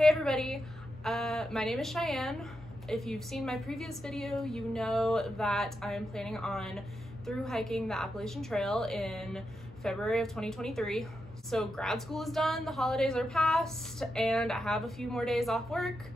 Hey everybody, uh, my name is Cheyenne. If you've seen my previous video, you know that I'm planning on through hiking the Appalachian Trail in February of 2023. So grad school is done, the holidays are past, and I have a few more days off work.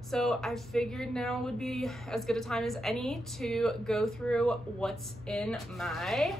So I figured now would be as good a time as any to go through what's in my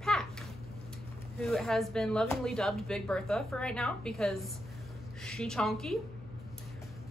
pack, who has been lovingly dubbed Big Bertha for right now because she chunky.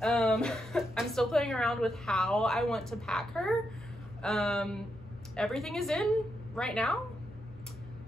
Um, I'm still playing around with how I want to pack her. Um, everything is in right now,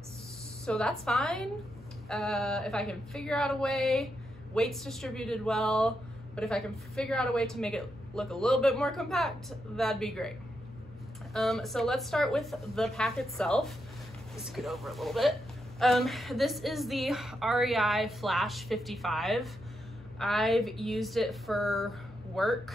so that's fine. Uh, if I can figure out a way, weight's distributed well, but if I can figure out a way to make it look a little bit more compact, that'd be great. Um, so let's start with the pack itself. Scoot over a little bit. Um, this is the REI Flash 55. I've used it for work,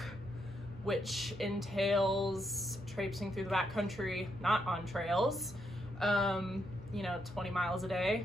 which entails traipsing through the backcountry, not on trails, um, you know, 20 miles a day.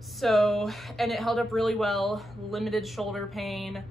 So, and it held up really well, limited shoulder pain.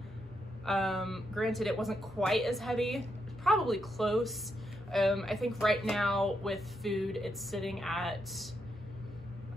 Um, granted, it wasn't quite as heavy, probably close. Um, I think right now with food, it's sitting at,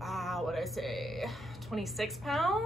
ah, what I say, 26 pounds,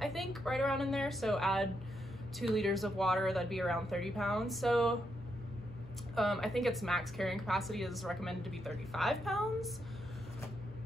I think, right around in there. So add two liters of water, that'd be around 30 pounds. So um, I think its max carrying capacity is recommended to be 35 pounds.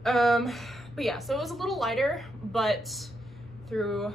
Um, but yeah, so it was a little lighter, but through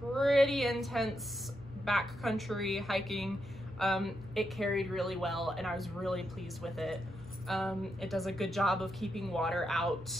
pretty intense backcountry hiking, um, it carried really well and I was really pleased with it. Um, it does a good job of keeping water out.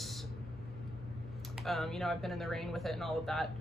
Um, you know, I've been in the rain with it and all of that.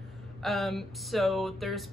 Um, so there's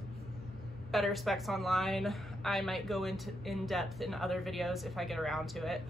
better specs online. I might go into in depth in other videos if I get around to it.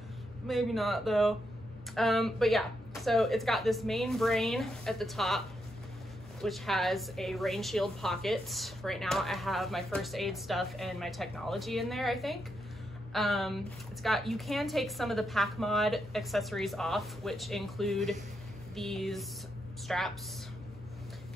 Maybe not though. Um, but yeah, so it's got this main brain at the top, which has a rain shield pocket. Right now I have my first aid stuff and my technology in there, I think. Um, it's got, you can take some of the pack mod accessories off, which include these straps,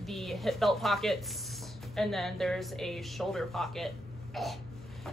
the hip belt pockets, and then there's a shoulder pocket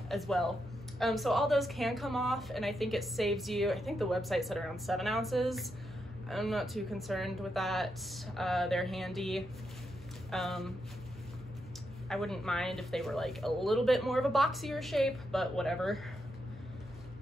as well. Um, so all those can come off and I think it saves you, I think the website said around seven ounces. I'm not too concerned with that. Uh, they're handy. Um, I wouldn't mind if they were like a little bit more of a boxier shape, but whatever.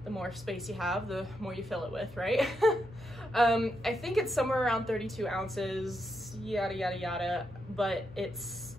The more space you have, the more you fill it with, right? um, I think it's somewhere around 32 ounces, yada, yada, yada, but it's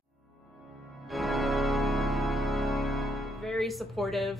very supportive.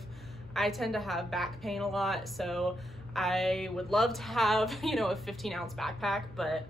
I tend to have back pain a lot, so I would love to have, you know, a 15 ounce backpack, but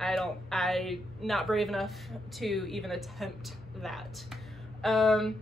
I don't, I'm not brave enough to even attempt that. Um,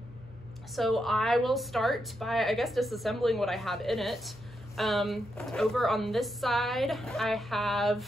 so I will start by, I guess, disassembling what I have in it. Um, over on this side, I have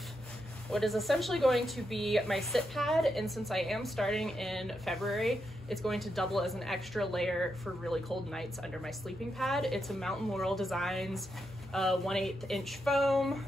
what is essentially going to be my sit pad. And since I am starting in February, it's going to double as an extra layer for really cold nights under my sleeping pad. It's a Mountain Laurel Designs uh, 1 8 inch foam.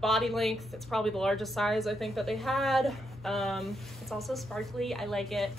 Body length, it's probably the largest size I think that they had. Um, it's also sparkly, I like it.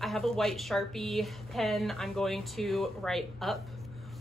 I have a white Sharpie pen. I'm going to write up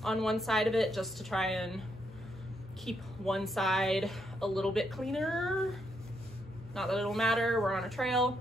on one side of it just to try and keep one side a little bit cleaner. Not that it'll matter, we're on a trail.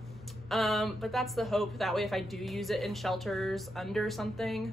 Um, but that's the hope. That way if I do use it in shelters under something,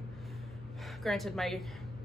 granted my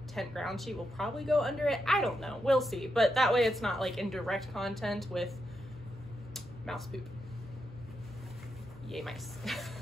tent ground sheet will probably go under it. I don't know, we'll see. But that way it's not like in direct content with mouse poop. Yay mice.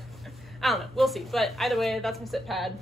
I don't know, we'll see. But either way, that's my sit pad.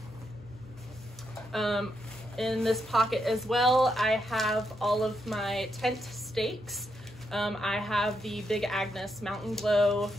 Um, in this pocket as well, I have all of my tent stakes. Um, I have the Big Agnes Mountain Glow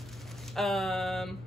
um,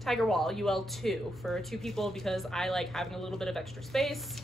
Tiger Wall UL2 for two people because I like having a little bit of extra space.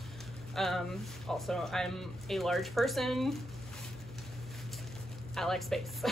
Um, also, I'm a large person. I like space.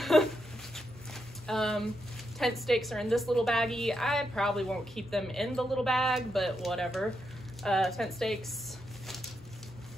um, tent stakes are in this little baggie. I probably won't keep them in the little bag, but whatever. Uh, tent stakes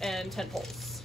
and tent poles.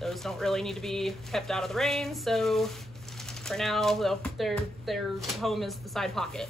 Those don't really need to be kept out of the rain, so For now, their, their home is the side pocket.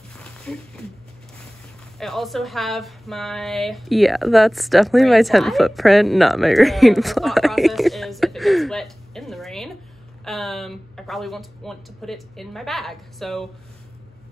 I also have my... Yeah, that's definitely my tent fly. footprint, not my rain uh, fly. thought process is if it gets wet in the rain, um, I probably won't want to put it in my bag. So,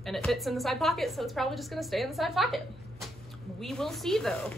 and it fits in the side pocket, so it's probably just gonna stay in the side pocket. We will see though.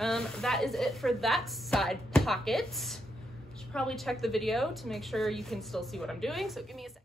Um, that is it for that side pocket. Should probably check the video to make sure you can still see what I'm doing. So give me a second.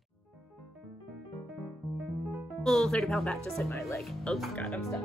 Oh, 30 pound back just hit my leg. Oh God, I'm stuck.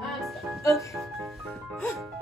I'm stuck. Okay.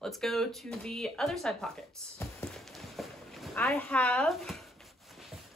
Let's go to the other side pockets. I have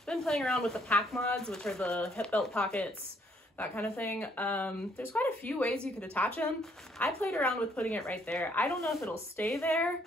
been playing around with the pack mods, which are the hip belt pockets, that kind of thing. Um, there's quite a few ways you could attach them. I played around with putting it right there. I don't know if it'll stay there.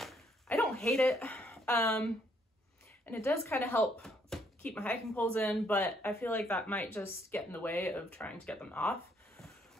I don't hate it. Um, and it does kind of help keep my hiking poles in, but I feel like that might just get in the way of trying to get them off.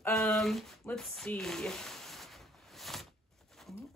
Um, let's see.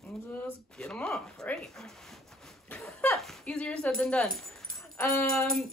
We'll just get them off, right? Easier said than done. Um,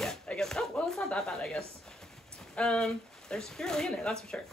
yeah, I guess. Oh, well, it's not that bad, I guess. Um, they're securely in there, that's for sure.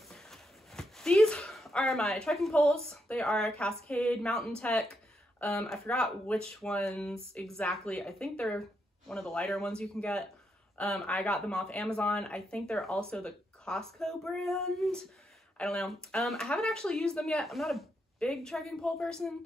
These are my trekking poles. They are Cascade Mountain Tech. Um, I forgot which ones exactly. I think they're one of the lighter ones you can get. Um, I got them off Amazon. I think they're also the Costco brand. I don't know. Um, I haven't actually used them yet. I'm not a big trekking pole person.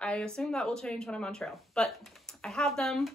I assume that will change when I'm on trail, but I have them.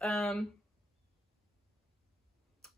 Um,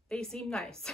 they seem nice.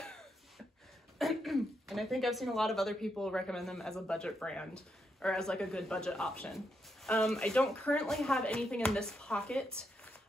and I think I've seen a lot of other people recommend them as a budget brand or as like a good budget option. Um, I don't currently have anything in this pocket.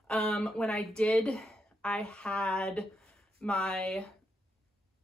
Um, when I did, I had my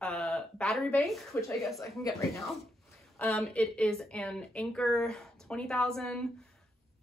uh, battery bank, which I guess I can get right now. Um, it is an Anker 20,000.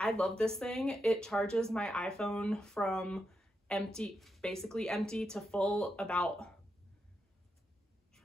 I love this thing. It charges my iPhone from empty, basically empty to full about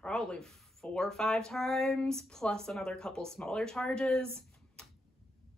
probably four or five times, plus another couple smaller charges.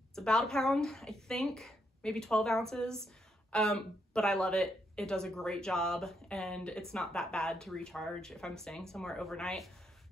It's about a pound, I think, maybe 12 ounces, um, but I love it. It does a great job and it's not that bad to recharge if I'm staying somewhere overnight.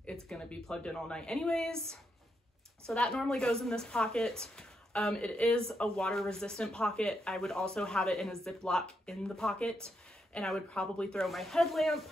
It's gonna be plugged in all night anyways. So that normally goes in this pocket. Um, it is a water resistant pocket. I would also have it in a Ziploc in the pocket and I would probably throw my headlamp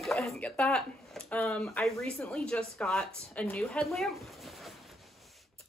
go ahead and get that. Um, I recently just got a new headlamp.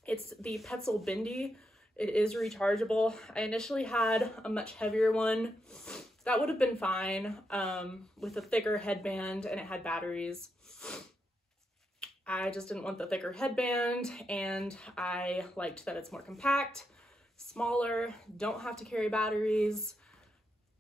It's the Petzl Bindi. It is rechargeable. I initially had a much heavier one. That would have been fine um, with a thicker headband and it had batteries. I just didn't want the thicker headband and I liked that it's more compact, smaller, don't have to carry batteries.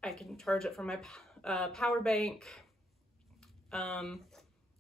I can charge it from my uh, power bank um,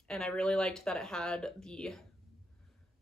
and I really liked that it had the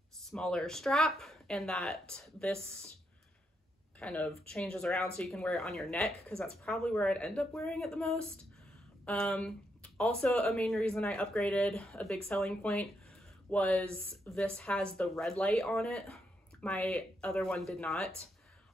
smaller strap and that this kind of changes around so you can wear it on your neck because that's probably where I'd end up wearing it the most. Um, also, a main reason I upgraded, a big selling point, was this has the red light on it. My other one did not.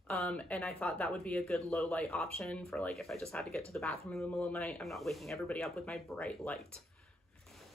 Um, and I thought that would be a good low light option for like if I just had to get to the bathroom in the middle of the night, I'm not waking everybody up with my bright light.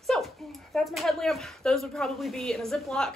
So that's my headlamp. Those would probably be in a Ziploc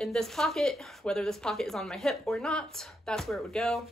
in this pocket, whether this pocket is on my hip or not, that's where it would go.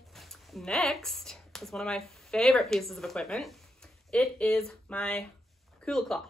Next is one of my favorite pieces of equipment. It is my Kula cloth.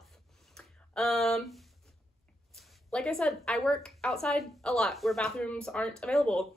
Um, like I said, I work outside a lot where bathrooms aren't available.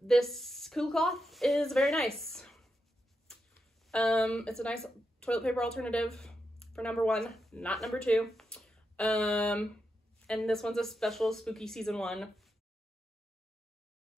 This Kula cloth is very nice. Um, it's a nice toilet paper alternative for number one, not number two. Um, and this one's a special spooky season one.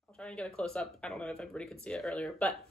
I'll try and get a close up. I don't know if everybody could see it earlier, but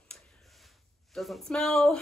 doesn't smell.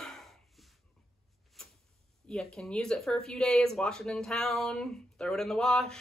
You can use it for a few days, wash it in town, throw it in the wash.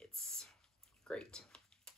It's great.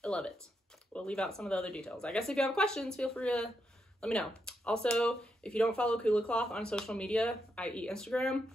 I love it. We'll leave out some of the other details. I guess if you have questions, feel free to let me know. Also, if you don't follow Kula Cloth on social media, i.e. Instagram,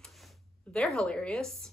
they're hilarious.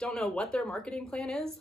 Don't know what their marketing plan is,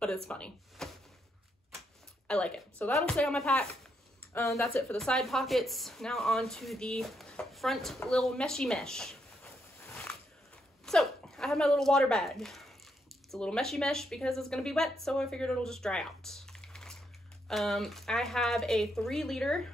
but it's funny. I like it. So that'll stay on my pack. Um, that's it for the side pockets. Now on to the front little meshy mesh. So I have my little water bag. It's a little meshy mesh because it's gonna be wet, so I figured it'll just dry out. Um, I have a three liter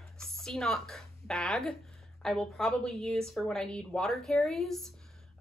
CNOC bag. I will probably use for when I need water carries.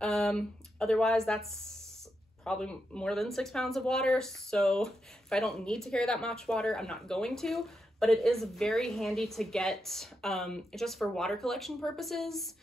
Um, otherwise that's probably more than six pounds of water. So if I don't need to carry that much water, I'm not going to but it is very handy to get um, just for water collection purposes.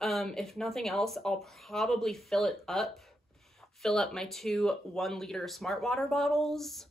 Um, if nothing else, I'll probably fill it up, fill up my two one liter smart water bottles,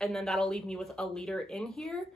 and then that'll leave me with a liter in here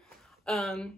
um,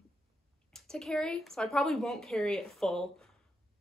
to carry. So I probably won't carry it full,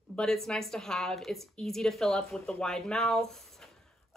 but it's nice to have. It's easy to fill up with the wide mouth.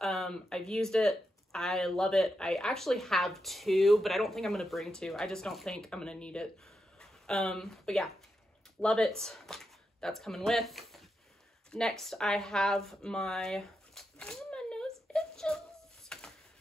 Um, I've used it I love it. I actually have two, but I don't think I'm going to bring two. I just don't think I'm going to need it. Um, but yeah, love it. That's coming with. Next, I have my, oh, my nose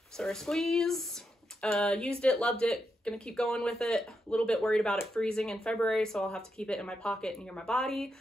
itches. Squeeze. Uh, used it, loved it. Gonna keep going with it. A little bit worried about it freezing in February, so I'll have to keep it in my pocket near my body.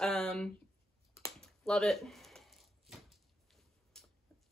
Um, love it.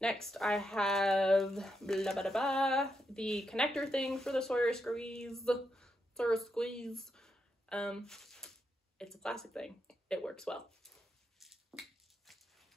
Next, I have blah, blah, blah, the connector thing for the Sawyer Squeeze. Sawyer Squeeze. Um, it's a plastic thing. It works well.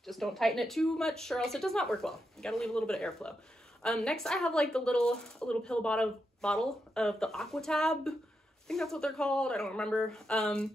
Just don't tighten it too much or else it does not work well. You gotta leave a little bit of airflow. Um, next, I have like the little a little pill bottle bottle of the Aquatab. I think that's what they're called. I don't remember. Um,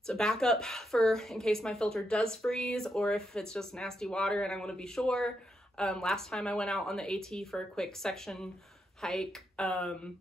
it's a backup for in case my filter does freeze or if it's just nasty water and I want to be sure. Um, last time I went out on the AT for a quick section hike, um,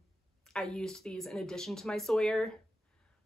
I used these in addition to my Sawyer.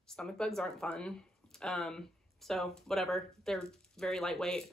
Stomach bugs aren't fun. Um, so whatever, they're very lightweight.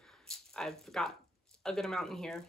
I've got a good amount in here.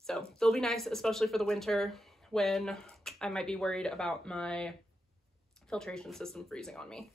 So they'll be nice, especially for the winter when I might be worried about my filtration system freezing on me.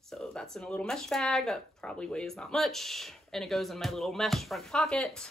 So that's in a little mesh bag that probably weighs not much and it goes in my little mesh front pocket.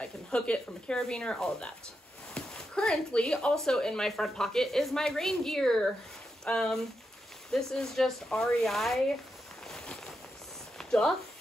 I can hook it from a carabiner, all of that. Currently, also in my front pocket is my rain gear. Um, this is just REI stuff.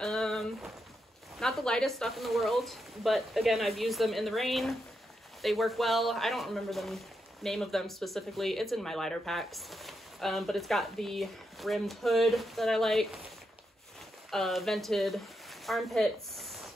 Um, not the lightest stuff in the world, but again, I've used them in the rain. They work well. I don't remember the name of them specifically. It's in my lighter packs. Um, but it's got the rimmed hood that I like, uh, vented armpits,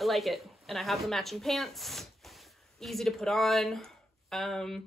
I like it. And I have the matching pants, easy to put on. Um,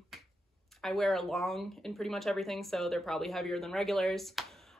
I wear a long in pretty much everything, so they're probably heavier than regulars.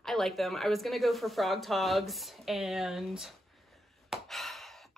I like them. I was gonna go for Frogg Toggs and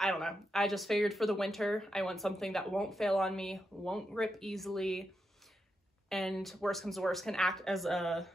I don't know. I just figured for the winter, I want something that won't fail on me, won't rip easily, and worst comes to worst can act as a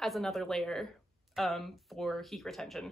as another layer um, for heat retention.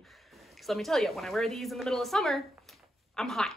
Because let me tell you, when I wear these in the middle of summer, I'm hot.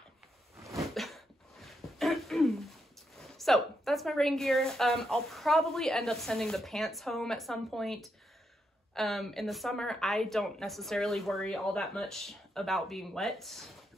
so that's my rain gear. Um, I'll probably end up sending the pants home at some point. Um, in the summer, I don't necessarily worry all that much about being wet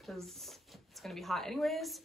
because it's gonna be hot anyways.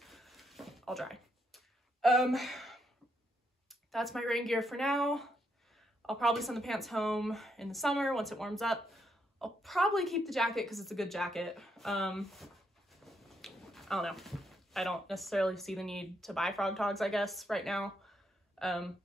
I'll dry. Um, that's my rain gear for now. I'll probably send the pants home in the summer once it warms up. I'll probably keep the jacket because it's a good jacket. Um, I don't know. I don't necessarily see the need to buy Frogg Toggs, I guess, right now. Um,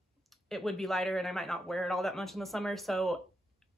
it would be lighter and I might not wear it all that much in the summer, so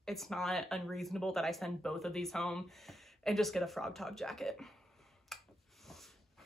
it's not unreasonable that I send both of these home and just get a Frogg Togg jacket.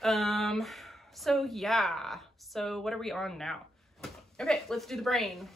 Um, so yeah, so what are we on now? Okay, let's do the brain.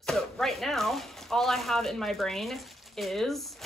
So right now, all I have in my brain is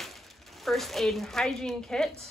first aid and hygiene kit,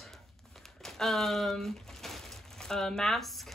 um, a mask,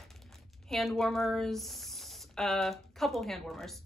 hand warmers, a couple hand warmers.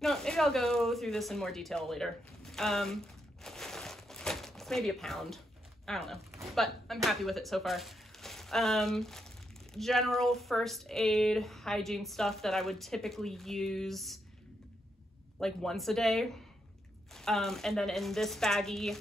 No, maybe I'll go through this in more detail later. Um, maybe a pound. I don't know, but I'm happy with it so far. Um, general first aid hygiene stuff that I would typically use like once a day. Um, and then in this baggie,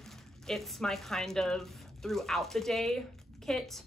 it's my kind of throughout the day kit.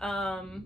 Um,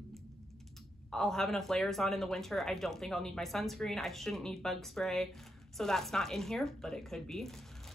I'll have enough layers on in the winter. I don't think I'll need my sunscreen. I shouldn't need bug spray. So that's not in here, but it could be.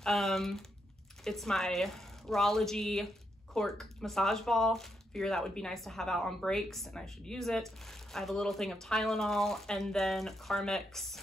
Um, it's my Rology cork massage ball. Figure that would be nice to have out on breaks and I should use it. I have a little thing of Tylenol and then Carmex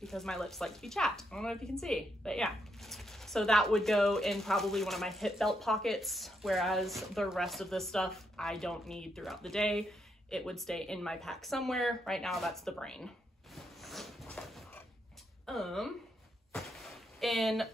because my lips like to be chapped. I don't know if you can see, but yeah. So that would go in probably one of my hip belt pockets, whereas the rest of this stuff I don't need throughout the day. It would stay in my pack somewhere. Right now, that's the brain. Um, in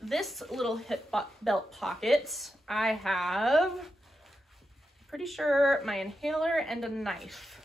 this little hip belt pocket, I have pretty sure my inhaler and a knife.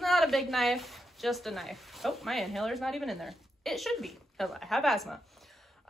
Not a big knife, just a knife. Oh, my inhaler's not even in there. It should be, because I have asthma.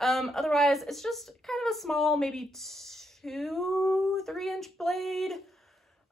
Um, otherwise, it's just kind of a small, maybe two, three inch blade.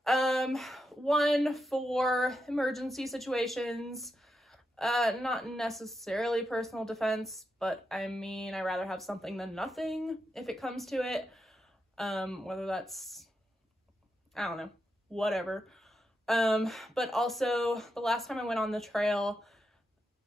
Um, one for emergency situations, uh, not necessarily personal defense, but I mean, I rather have something than nothing if it comes to it. Um, whether that's, I don't know, whatever. Um, but also the last time I went on the trail,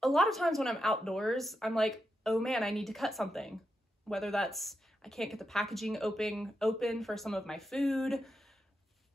a lot of times when I'm outdoors, I'm like, oh man, I need to cut something. Whether that's I can't get the packaging open open for some of my food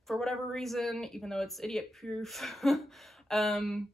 for whatever reason, even though it's idiot proof. um,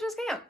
Just can't.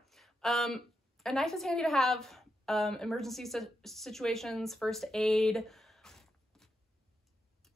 Um, a knife is handy to have. Um, emergency situations, first aid,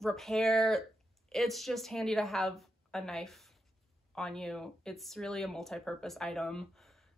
repair. It's just handy to have a knife on you. It's really a multi-purpose item,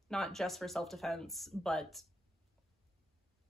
not just for self-defense, but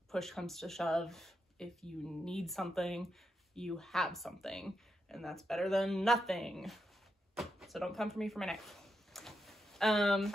push comes to shove. If you need something, you have something, and that's better than nothing. So don't come for me for my knife. Um,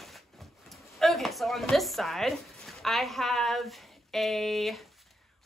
Okay, so on this side, I have a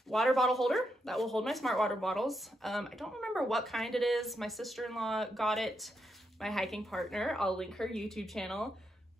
water bottle holder that will hold my smart water bottles. Um, I don't remember what kind it is. My sister-in-law got it, my hiking partner. I'll link her YouTube channel.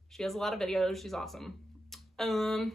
She has a lot of videos. She's awesome. Um,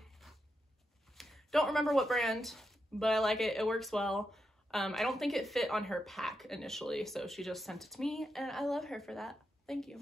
don't remember what brand, but I like it. It works well. Um, I don't think it fit on her pack initially, so she just sent it to me, and I love her for that. Thank you.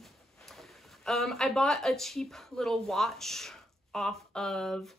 Um, I bought a cheap little watch off of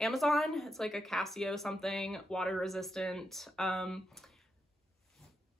Amazon. It's like a Casio something, water resistant. Um,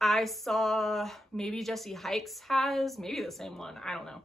I saw maybe Jessie Hikes has, maybe the same one, I don't know.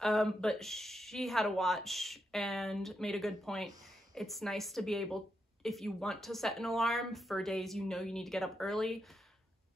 Um, but she had a watch and made a good point. It's nice to be able, if you want to set an alarm for days you know you need to get up early,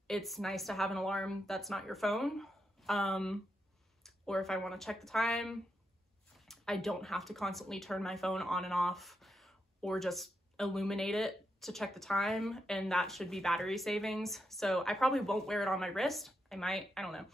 it's nice to have an alarm that's not your phone. Um, or if I want to check the time, I don't have to constantly turn my phone on and off or just illuminate it to check the time and that should be battery savings. So I probably won't wear it on my wrist. I might, I don't know.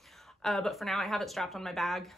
Uh, but for now I have it strapped on my bag.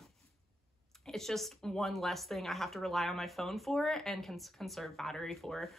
It's just one less thing I have to rely on my phone for and can conserve battery for.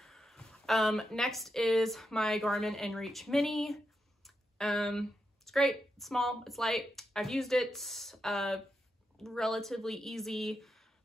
Um, next is my Garmin InReach Mini. Um, it's great, it's small, it's light. I've used it, uh, relatively easy.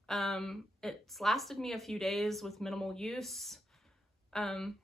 Um, it's lasted me a few days with minimal use. Um,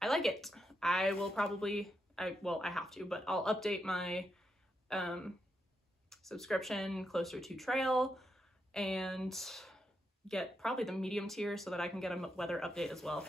I like it. I will probably, I well, I have to, but I'll update my um, subscription closer to trail and get probably the medium tier so that I can get a weather update as well.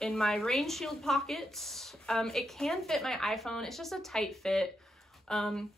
In my rain shield pocket, um, it can fit my iPhone. It's just a tight fit. Um,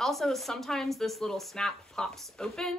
also, sometimes this little snap pops open.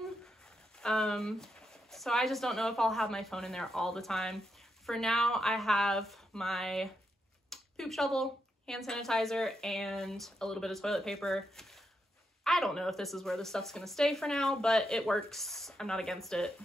Um, so I just don't know if I'll have my phone in there all the time. For now, I have my poop shovel, hand sanitizer, and a little bit of toilet paper. I don't know if this is where the stuff's gonna stay for now, but it works. I'm not against it.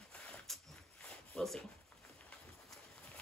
We'll see.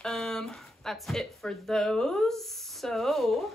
Um, that's it for those. So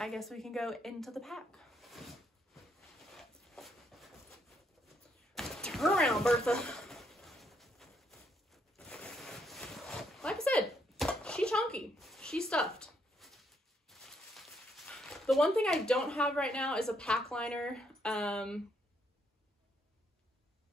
I guess we can go into the pack. Turn around, Bertha. Like I said, she chunky. She stuffed. The one thing I don't have right now is a pack liner. Um,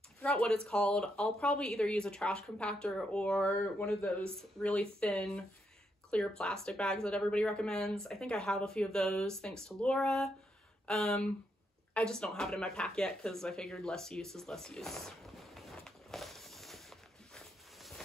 I forgot what it's called. I'll probably either use a trash compactor or one of those really thin clear plastic bags that everybody recommends. I think I have a few of those thanks to Laura. Um, I just don't have it in my pack yet because I figured less use is less use.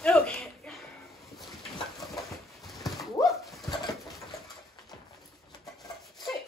Okay. Whoop. Okay,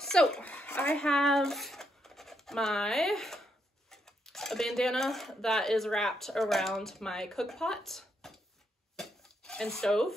so I have my a bandana that is wrapped around my cook pot and stove.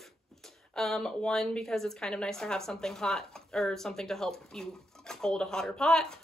Um, one, because it's kind of nice to have something hot or something to help you hold a hotter pot.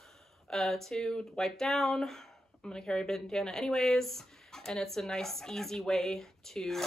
Uh, two, wipe down. I'm gonna carry a bandana anyways, and it's a nice, easy way to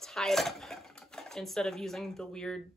tie it up instead of using the weird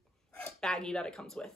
baggie that it comes with.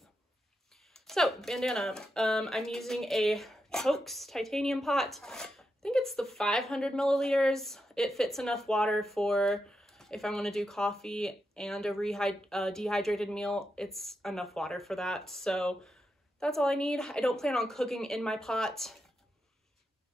So, bandana. Um, I'm using a Toaks titanium pot. I think it's the 500 milliliters. It fits enough water for if I want to do coffee and a uh, dehydrated meal, it's enough water for that. So that's all I need. I don't plan on cooking in my pot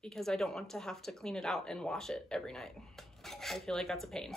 because I don't want to have to clean it out and wash it every night. I feel like that's a pain.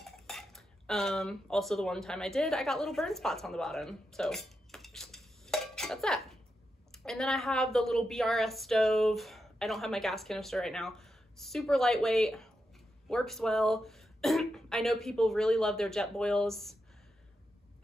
Um, also the one time I did, I got little burn spots on the bottom. So that's that. And then I have the little BRS stove. I don't have my gas canister right now. Super lightweight, works well. I know people really love their Jetboils.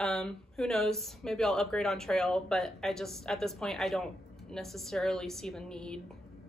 Um, who knows, maybe I'll upgrade on trail, but I just, at this point, I don't necessarily see the need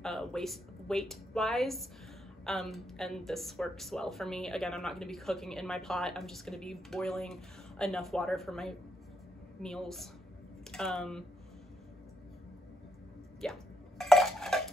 uh, waste, weight wise. Um, and this works well for me. Again, I'm not gonna be cooking in my pot. I'm just gonna be boiling enough water for my meals. Um, yeah.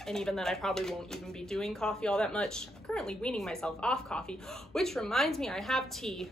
And even then, I probably won't even be doing coffee all that much. I'm currently weaning myself off coffee, which reminds me I have tea.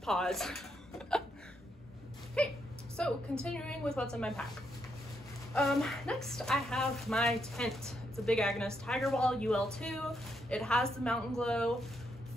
Pause. so continuing with what's in my pack. Um, next, I have my tent. It's a Big Agnes Tiger Wall UL2. It has the Mountain Glow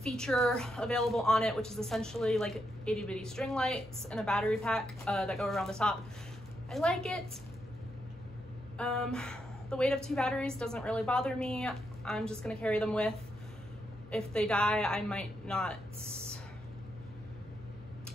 feature available on it, which is essentially like itty bitty string lights and a battery pack uh, that go around the top. I like it. Um, the weight of two batteries doesn't really bother me. I'm just gonna carry them with. If they die, I might not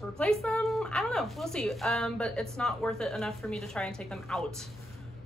replace them. I don't know, we'll see. Um, but it's not worth it enough for me to try and take them out.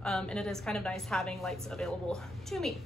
Um, and it is kind of nice having lights available to me.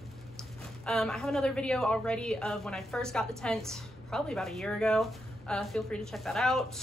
Um, I have another video already of when I first got the tent, probably about a year ago. Uh, feel free to check that out.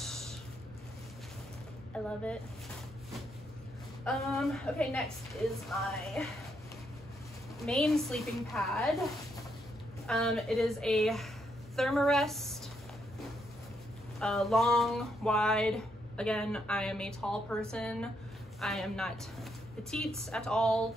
I love it. Um, okay, next is my main sleeping pad. Um, it is a Thermarest, uh, long, wide. Again, I am a tall person. I am not petite at all.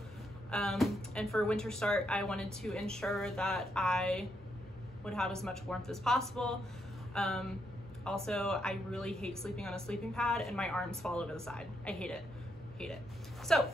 Um, and for winter start, I wanted to ensure that I would have as much warmth as possible. Um, also, I really hate sleeping on a sleeping pad and my arms fall over the side. I hate it, hate it. So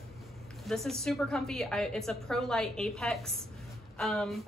this is super comfy. I, it's a ProLite Apex. Um,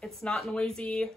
it's not noisy.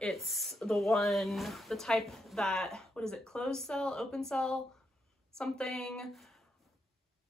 It's the one, the type that, what is it, closed cell, open cell, something.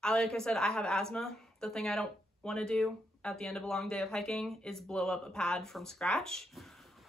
I, like I said, I have asthma. The thing I don't want to do at the end of a long day of hiking is blow up a pad from scratch.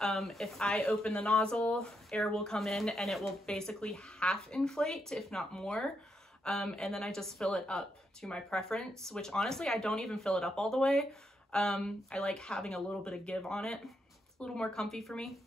Um, if I open the nozzle, air will come in and it will basically half inflate, if not more. Um, and then I just fill it up to my preference, which honestly, I don't even fill it up all the way. Um, I like having a little bit of give on it. It's a little more comfy for me.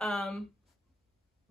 Um,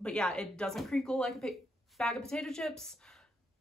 but yeah, it doesn't crinkle like a bag of potato chips.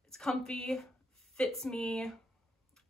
It's comfy, fits me.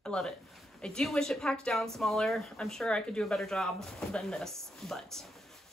I love it. I do wish it packed down smaller. I'm sure I could do a better job than this, but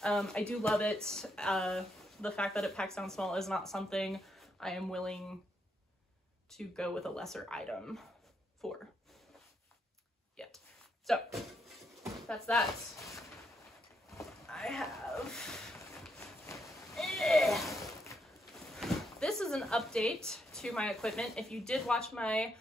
um, I do love it. Uh, the fact that it packs down small is not something I am willing to go with a lesser item for yet. So that's that. I have. This is an update to my equipment. If you did watch my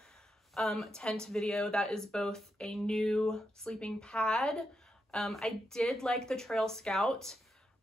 um, tent video, that is both a new sleeping pad. Um, I did like the Trail Scout,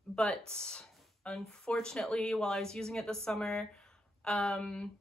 but unfortunately, while I was using it this summer, um,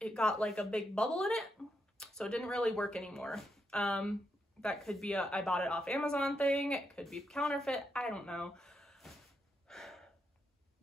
it got like a big bubble in it, so it didn't really work anymore. Um, That could be a I bought it off Amazon thing. It could be counterfeit. I don't know.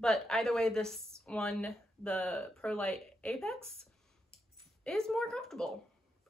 But either way, this one, the ProLite Apex, is more comfortable.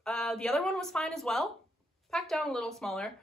Uh, the other one was fine as well. Packed down a little smaller.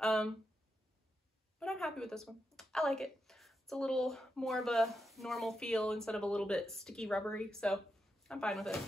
Um, but I'm happy with this one. I like it. It's a little more of a normal feel instead of a little bit sticky rubbery, so I'm fine with it.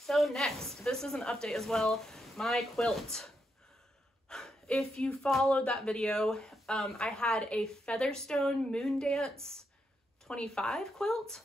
So next, this is an update as well, my quilt. If you followed that video, um, I had a Featherstone Moon Dance 25 quilt,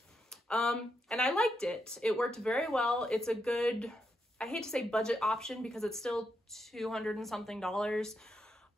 um, and I liked it. It worked very well. It's a good, I hate to say budget option because it's still 200 and something dollars,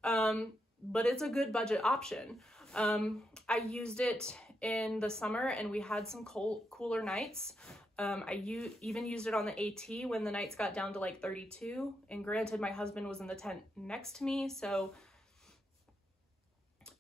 um, but it's a good budget option. Um, I used it in the summer and we had some cold, cooler nights. Um, I even used it on the AT when the nights got down to like 32. And granted, my husband was in the tent next to me, so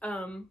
um,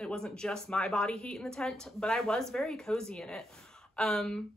it wasn't just my body heat in the tent, but I was very cozy in it. Um,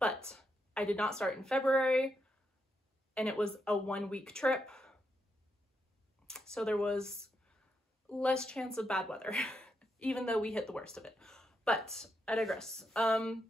but I did not start in February, and it was a one week trip. So there was less chance of bad weather, even though we hit the worst of it. But I digress. Um,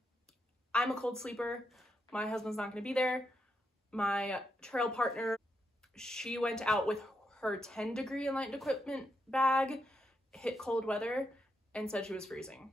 I'm a cold sleeper. My husband's not to be there. My trail partner, she went out with her 10 degree enlightened equipment bag, hit cold weather, and said she was freezing.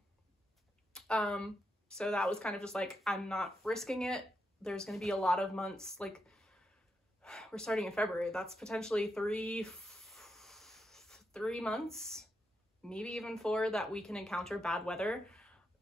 Um, so that was kind of just like, I'm not risking it. There's going to be a lot of months, like, we're starting in February. That's potentially three, three months, maybe even four, that we can encounter bad weather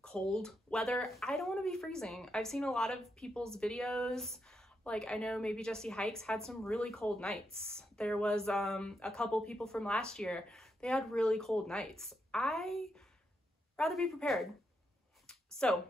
cold weather. I don't want to be freezing. I've seen a lot of people's videos. Like I know maybe Jesse Hikes had some really cold nights. There was um, a couple people from last year. They had really cold nights. I rather be prepared. So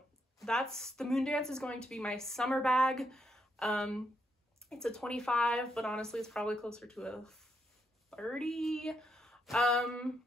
that's the moon dance is going to be my summer bag. Um, it's a 25, but honestly, it's probably closer to a 30. Um,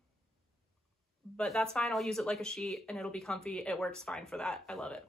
but that's fine. I'll use it like a sheet and it'll be comfy. It works fine for that. I love it.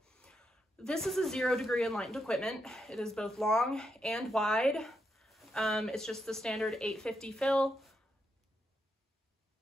This is a zero degree enlightened equipment. It is both long and wide. Um, it's just the standard 850 fill.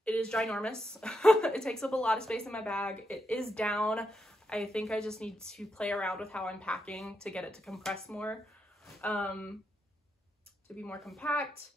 It is ginormous. it takes up a lot of space in my bag. It is down. I think I just need to play around with how I'm packing to get it to compress more, um, to be more compact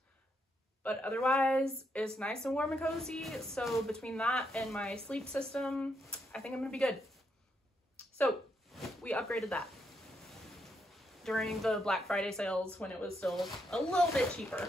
but otherwise it's nice and warm and cozy. So between that and my sleep system, I think I'm gonna be good. So we upgraded that during the Black Friday sales when it was still a little bit cheaper.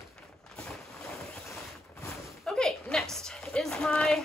Okay, next is my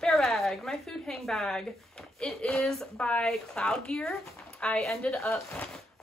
bear bag, my food hang bag. It is by Cloud Gear. I ended up,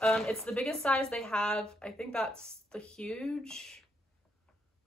um, it's the biggest size they have. I think that's the huge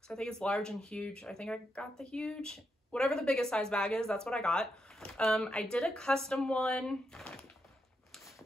So I think it's large and huge. I think I got the huge. Whatever the biggest size bag is, that's what I got. Um, I did a custom one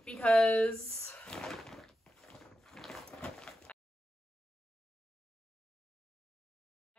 because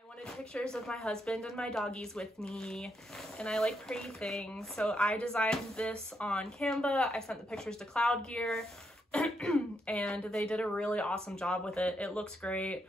I wanted pictures of my husband and my doggies with me and I like pretty things. So I designed this on Canva. I sent the pictures to Cloud Gear and they did a really awesome job with it. It looks great.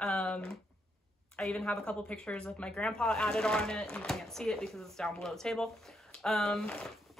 Um, I even have a couple pictures of my grandpa added on it. You can't see it because it's down below the table. Um,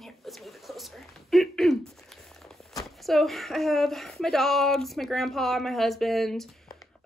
here, let's move it closer. so I have my dogs, my grandpa, my husband,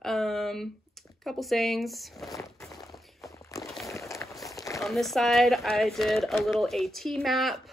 um, a couple sayings. On this side, I did a little AT map.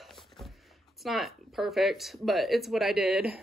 It's not perfect, but it's what I did.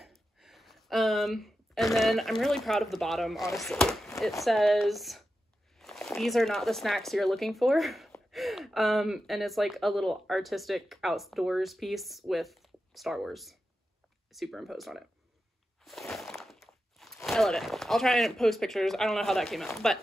Um, and then I'm really proud of the bottom, honestly. It says, these are not the snacks you're looking for. Um, and it's like a little artistic outdoors piece with Star Wars superimposed on it. I love it. I'll try and post pictures. I don't know how that came out, but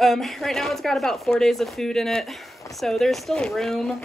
um, right now it's got about four days of food in it, so there's still room.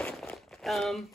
Um,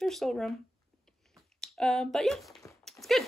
there's still room. Uh, but yeah, it's good.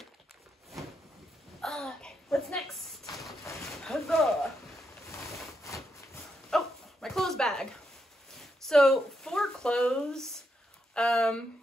Uh, okay, what's next? Huzzah! Oh, my clothes bag. So for clothes, um,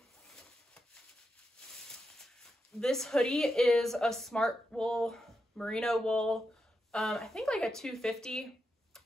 this hoodie is a smart wool, merino wool Um, I think like a 250.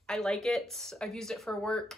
I like it. I've used it for work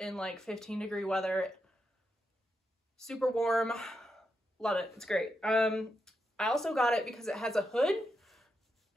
in like 15 degree weather. Super warm. Love it. It's great. Um, I also got it because it has a hood.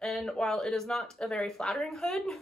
And while it is not a very flattering hood,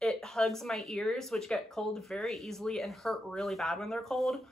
it hugs my ears, which get cold very easily and hurt really bad when they're cold.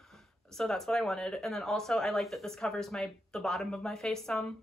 So that's what I wanted. And then also I like that this covers my the bottom of my face some.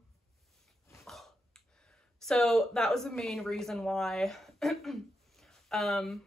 So that was the main reason why um,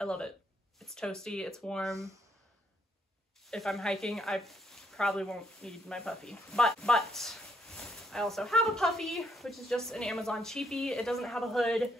I love it. It's toasty, it's warm. If I'm hiking, I probably won't need my puffy. But, but, I also have a puffy, which is just an Amazon cheapie. It doesn't have a hood,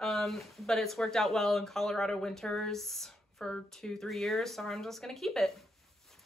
um, but it's worked out well in Colorado winters for two, three years, so I'm just gonna keep it.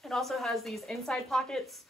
It also has these inside pockets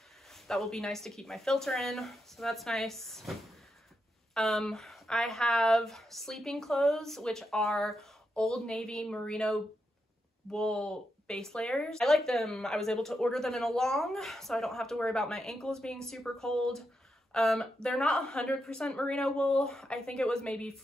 that will be nice to keep my filter in, so that's nice. Um, I have sleeping clothes, which are Old Navy merino wool base layers. I like them. I was able to order them in a long, so I don't have to worry about my ankles being super cold. Um, they're not 100% merino wool. I think it was maybe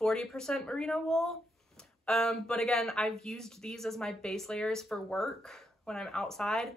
40% merino wool. Um, but again, I've used these as my base layers for work when I'm outside,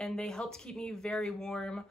and they helped keep me very warm.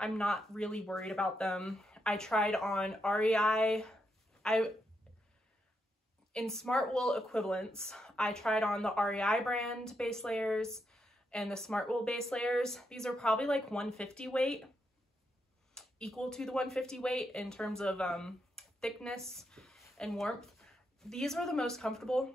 I'm not really worried about them. I tried on REI. I in Smartwool equivalents, I tried on the REI brand base layers and the Smartwool base layers. These are probably like 150 weight, equal to the 150 weight in terms of um, thickness and warmth. These were the most comfortable.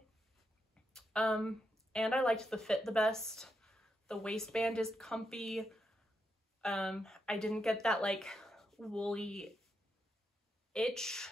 Um, and I liked the fit the best. The waistband is comfy. Um, I didn't get that like woolly itch.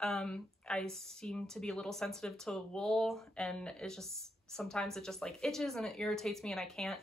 Um, I seem to be a little sensitive to wool and it's just, sometimes it just like itches and it irritates me and I can't.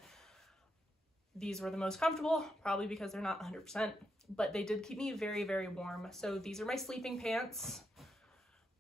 These were the most comfortable, probably because they're not 100%, but they did keep me very, very warm. So these are my sleeping pants.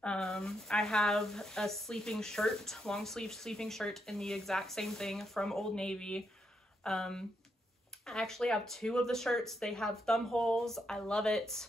Um, I have a sleeping shirt, long sleeve sleeping shirt in the exact same thing from Old Navy. Um, I actually have two of the shirts. They have thumb holes. I love it.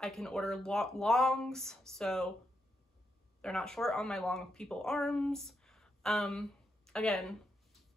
I can order lo longs, so they're not short on my long people arms. Um, again,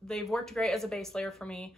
they've worked great as a base layer for me.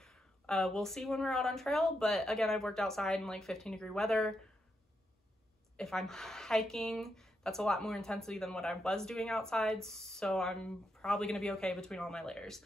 Uh, we'll see when we're out on trail, but again, I've worked outside in like 15 degree weather. If I'm hiking, that's a lot more intensity than what I was doing outside, so I'm probably gonna be okay between all my layers.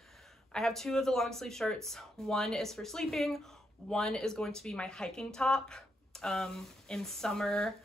I have two of the long sleeve shirts. One is for sleeping, one is going to be my hiking top. Um, in summer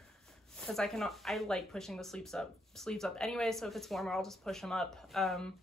because I can I like pushing the sleeves up sleeves up anyway so if it's warmer I'll just push them up. Um,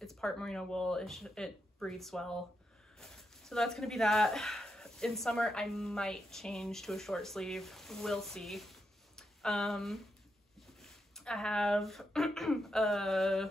it's part merino wool. It, it breathes well. So that's gonna be that. In summer I might change to a short sleeve. We'll see. Um, I have a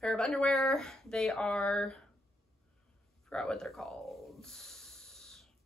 pair of underwear they are I forgot what they're called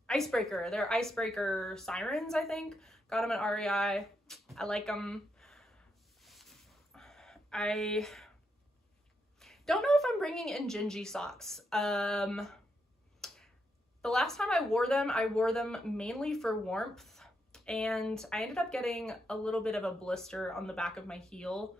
Icebreaker. They're Icebreaker Sirens, I think. Got them at REI. I like them. I don't know if I'm bringing Injinji socks. Um, the last time I wore them, I wore them mainly for warmth and I ended up getting a little bit of a blister on the back of my heel.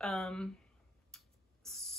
Um,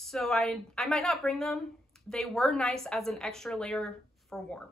so I, I might not bring them. They were nice as an extra layer for warmth.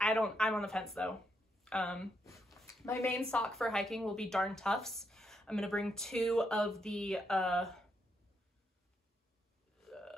I don't, I'm on the fence though. Um, my main sock for hiking will be Darn Toughs. I'm gonna bring two of the, uh, uh,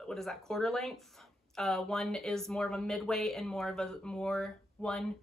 what is that, quarter length. Uh, one is more of a midweight and more of a, more, one,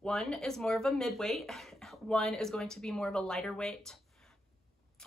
one is more of a midweight. one is going to be more of a lighter weight.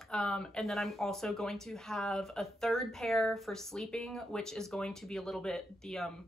Um, and then I'm also going to have a third pair for sleeping, which is going to be a little bit the, um,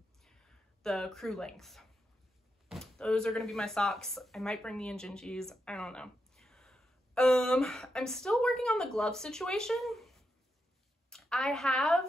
the crew length. Those are gonna be my socks. I might bring the Injinjis, I don't know. Um, I'm still working on the glove situation. I have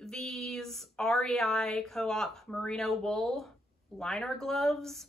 these REI Co-op Merino Wool liner gloves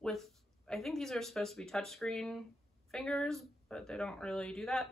with, I think these are supposed to be touchscreen fingers, but they don't really do that.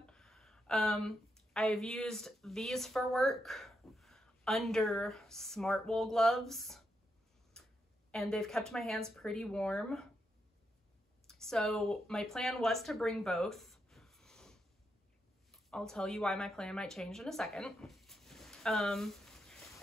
Um, I've used these for work under Smartwool gloves and they've kept my hands pretty warm. So my plan was to bring both. I'll tell you why my plan might change in a second. Um,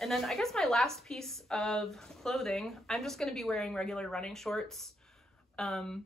and then I guess my last piece of clothing, I'm just going to be wearing regular running shorts. Um,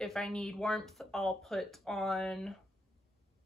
if I need warmth, I'll put on,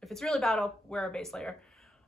if it's really bad, I'll wear a base layer.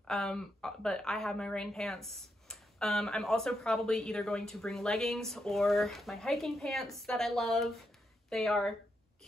Um, but I have my rain pants. Um, I'm also probably either going to bring leggings or my hiking pants that I love. They are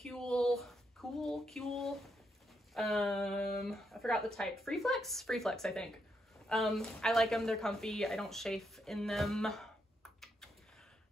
cool, cool, cool. Um, I forgot the type. Free Flex? Free Flex, I think. Um, I like them. They're comfy. I don't chafe in them.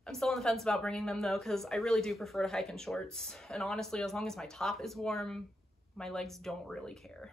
I'm still on the fence about bringing them though because I really do prefer to hike in shorts. And honestly, as long as my top is warm, my legs don't really care.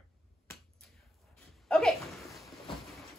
Okay.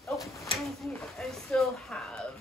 Oh, I think I still have.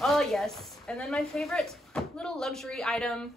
Oh yes. And then my favorite little luxury item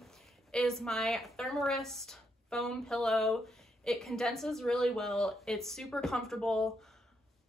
is my Thermarest foam pillow. It condenses really well. It's super comfortable.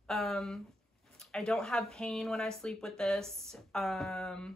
Um, I don't have pain when I sleep with this. Um,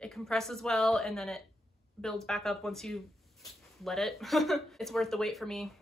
it compresses well and then it builds back up once you let it. it's worth the wait for me.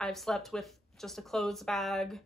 I've slept with just a clothes bag.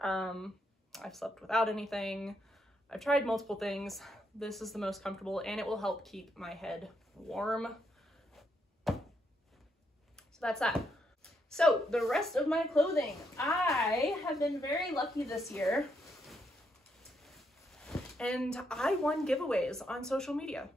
Um, I've slept without anything. I've tried multiple things. This is the most comfortable and it will help keep my head warm. So that's that. So the rest of my clothing, I have been very lucky this year and I won giveaways on social media.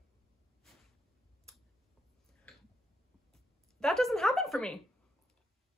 That doesn't happen for me,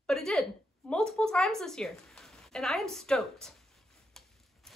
but it did multiple times this year, and I am stoked.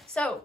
So,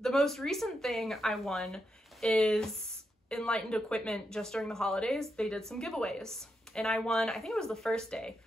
the most recent thing I won is Enlightened Equipment just during the holidays. They did some giveaways, and I won, I think it was the first day.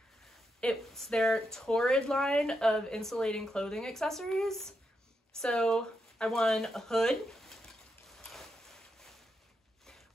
It's their Torrid line of insulating clothing accessories. So I won a hood,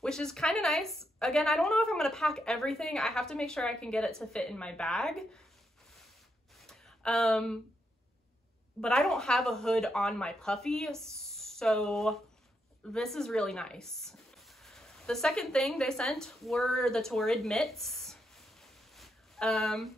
which is kind of nice. Again, I don't know if I'm going to pack everything. I have to make sure I can get it to fit in my bag. Um, but I don't have a hood on my puffy, so this is really nice. The second thing they sent were the Torrid mitts. Um,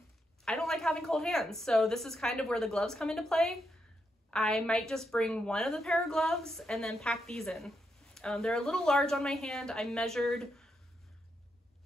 I don't like having cold hands, so this is kind of where the gloves come into play. I might just bring one of the pair of gloves and then pack these in. Um, they're a little large on my hand. I measured,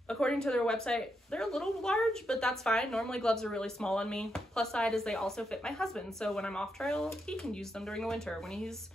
according to their website, they're a little large, but that's fine. Normally gloves are really small on me. Plus side is they also fit my husband. So when I'm off trail, he can use them during the winter when he's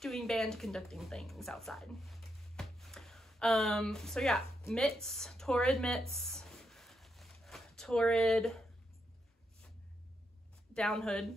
doing band conducting things outside. Um, so yeah, mitts, Torrid mitts, Torrid down hood.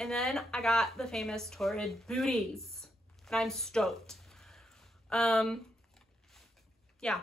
And then I got the famous Torrid booties. And I'm stoked. Um, yeah,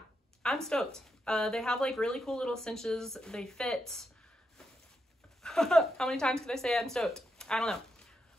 I'm stoked. Uh, they have like really cool little cinches. They fit. how many times could I say I'm stoked? I don't know.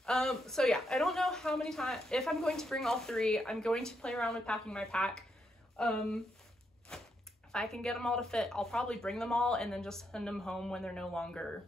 Um, so yeah, I don't know how many times, if I'm going to bring all three, I'm going to play around with packing my pack. Um, if I can get them all to fit, I'll probably bring them all and then just send them home when they're no longer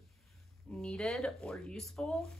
needed or useful.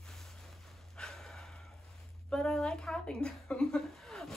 But I like having them.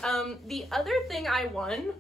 um, the other thing I won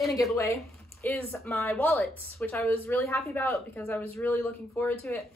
in a giveaway is my wallet, which I was really happy about because I was really looking forward to it.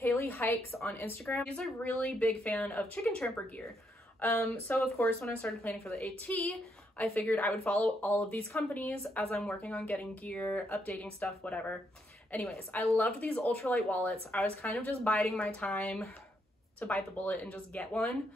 Kaylee Hikes on Instagram. She's a really big fan of Chicken Tramper gear. Um, so of course, when I started planning for the AT, I figured I would follow all of these companies as I'm working on getting gear, updating stuff, whatever. Anyways, I loved these ultralight wallets. I was kind of just biding my time to bite the bullet and just get one.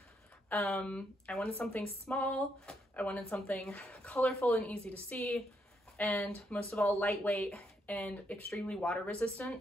Um, I wanted something small. I wanted something colorful and easy to see. And most of all, lightweight and extremely water resistant.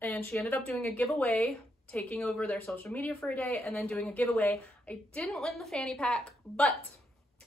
And she ended up doing a giveaway, taking over their social media for a day and then doing a giveaway. I didn't win the fanny pack, but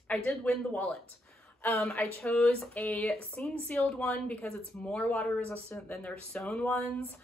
I did win the wallet. Um, I chose a seam sealed one because it's more water resistant than their sewn ones.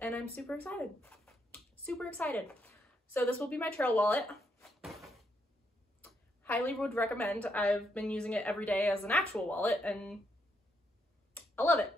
And I'm super excited. Super excited. So this will be my trail wallet. Highly would recommend. I've been using it every day as an actual wallet and I love it.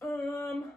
Um,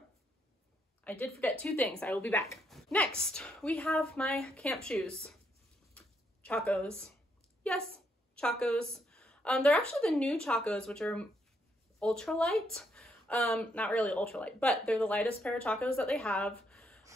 I did forget two things. I will be back. Next, we have my camp shoes. Chacos. Yes, Chacos. Um, they're actually the new Chacos, which are ultralight. Um, not really ultralight, but they're the lightest pair of Chacos that they have.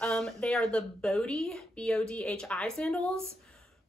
Um, they are the Bodhi, B-O-D-H-I sandals.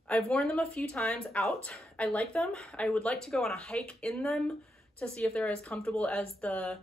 I've worn them a few times out. I like them. I would like to go on a hike in them to see if they're as comfortable as the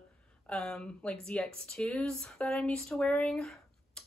um, like ZX2s that I'm used to wearing.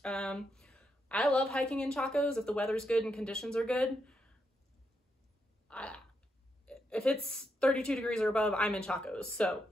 Um, I love hiking in Chacos if the weather's good and conditions are good. I, if it's 32 degrees or above, I'm in Chacos. So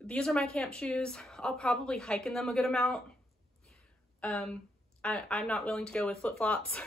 these are my camp shoes. I'll probably hike in them a good amount. Um, I, I'm not willing to go with flip-flops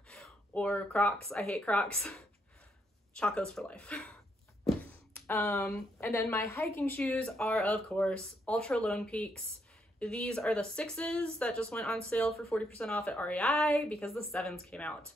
or Crocs. I hate Crocs. Chacos for life. Um, and then my hiking shoes are, of course, Altra Lone Peaks. These are the sixes that just went on sale for 40% off at REI because the sevens came out.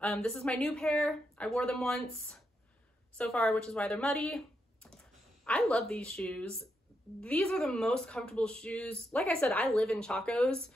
Um, this is my new pair. I wore them once so far, which is why they're muddy. I love these shoes. These are the most comfortable shoes. Like I said, I live in Chacos.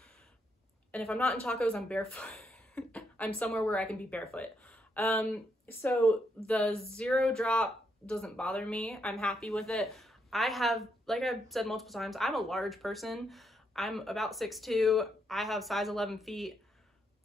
And if I'm not in Chacos, I'm barefoot. I'm somewhere where I can be barefoot. Um, so the zero drop doesn't bother me. I'm happy with it. I have, like I've said multiple times, I'm a large person. I'm about 6'2". I have size 11 feet.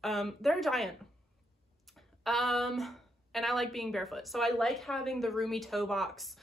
Um, they're giant. Um, and I like being barefoot. So I like having the roomy toe box.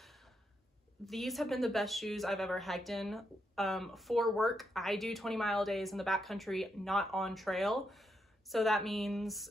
These have been the best shoes I've ever hiked in. Um, for work, I do 20 mile days in the backcountry, not on trail. So that means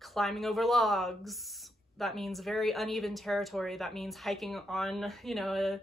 climbing over logs. That means very uneven territory. That means hiking on, you know,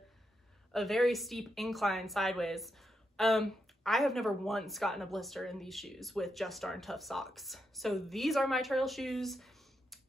a, a very steep incline sideways. Um, I have never once gotten a blister in these shoes with just darn tough socks. So these are my trail shoes.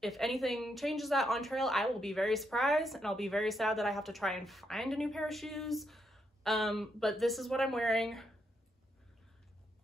If anything changes that on trail, I will be very surprised and I'll be very sad that I have to try and find a new pair of shoes. Um, but this is what I'm wearing.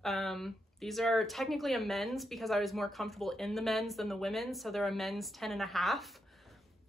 Um, these are technically a men's because I was more comfortable in the men's than the women's. So they're a men's 10 and a half.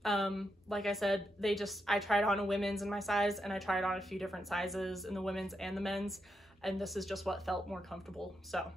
Um, like I said, they just, I tried on a women's in my size and I tried on a few different sizes in the women's and the men's. And this is just what felt more comfortable. So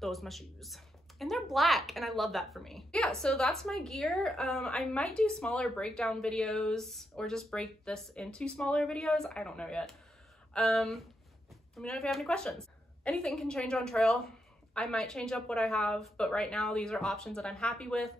those my shoes and they're black and I love that for me. Yeah, so that's my gear. Um, I might do smaller breakdown videos or just break this into smaller videos. I don't know yet. Um, let me know if you have any questions anything can change on trail. I might change up what I have, but right now these are options that I'm happy with,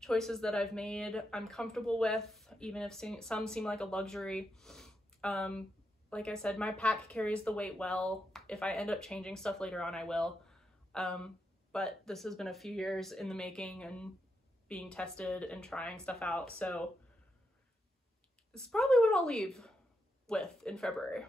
choices that I've made, I'm comfortable with, even if some seem like a luxury. Um, like I said, my pack carries the weight well. If I end up changing stuff later on, I will. Um, but this has been a few years in the making and being tested and trying stuff out. So this is probably what I'll leave with in February.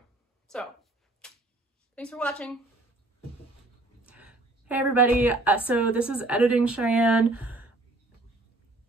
So thanks for watching. Hey everybody, uh, so this is Editing Cheyenne.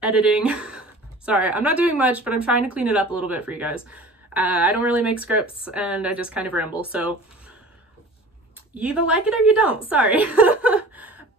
Editing. Sorry, I'm not doing much, but I'm trying to clean it up a little bit for you guys. Uh, I don't really make scripts and I just kind of ramble, so you either like it or you don't, sorry.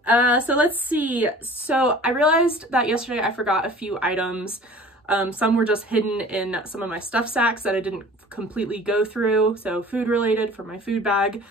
uh, so let's see. So I realized that yesterday I forgot a few items. Um, some were just hidden in some of my stuff sacks that I didn't completely go through, so food related for my food bag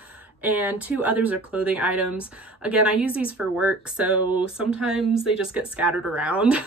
and two others are clothing items. Again, I use these for work, so sometimes they just get scattered around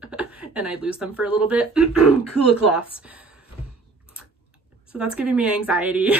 and I lose them for a little bit. Kula cloths. So that's giving me anxiety.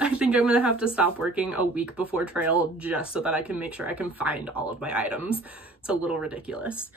I think I'm gonna have to stop working a week before trail just so that I can make sure I can find all of my items. It's a little ridiculous.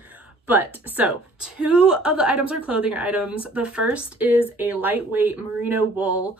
But so two of the items are clothing items. The first is a lightweight merino wool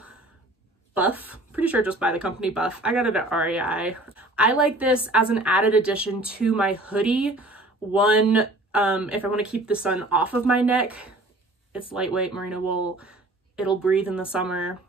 Buff. Pretty sure just by the company Buff. I got it at REI. I like this as an added addition to my hoodie. One, um, if I want to keep the sun off of my neck, it's lightweight merino wool. It'll breathe in the summer.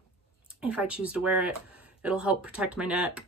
If I choose to wear it, it'll help protect my neck.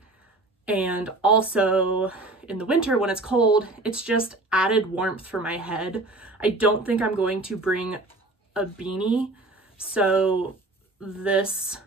And also in the winter when it's cold, it's just added warmth for my head. I don't think I'm going to bring a beanie. So this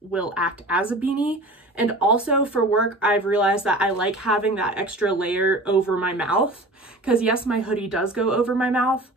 will act as a beanie. And also for work, I've realized that I like having that extra layer over my mouth because yes, my hoodie does go over my mouth,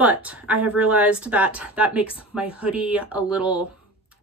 but I have realized that that makes my hoodie a little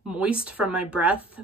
moist from my breath.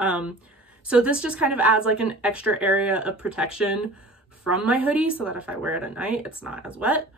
Um, so this just kind of adds like an extra area of protection from my hoodie so that if I wear it at night, it's not as wet.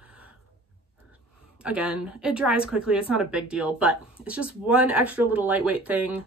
again, it dries quickly. It's not a big deal, but it's just one extra little lightweight thing.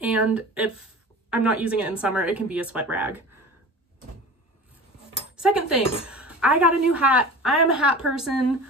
And if I'm not using it in summer, it can be a sweat rag. Second thing, I got a new hat. I am a hat person.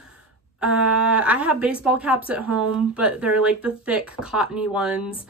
Uh, I have baseball caps at home, but they're like the thick cottony ones.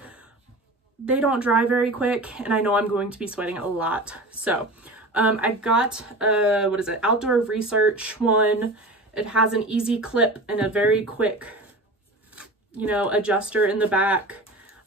They don't dry very quick, and I know I'm going to be sweating a lot. So um, I got, uh, what is it, Outdoor Research one. It has an easy clip and a very quick, you know, adjuster in the back.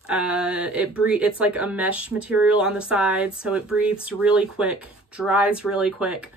Uh, it breathe. It's like a mesh material on the sides, so it breathes really quick, dries really quick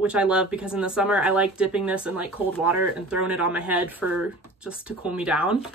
which I love because in the summer I like dipping this in like cold water and throwing it on my head for just to cool me down.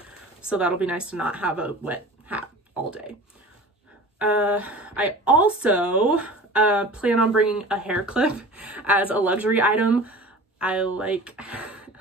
So that'll be nice to not have a wet hat all day. Uh, I also uh, plan on bringing a hair clip as a luxury item. I like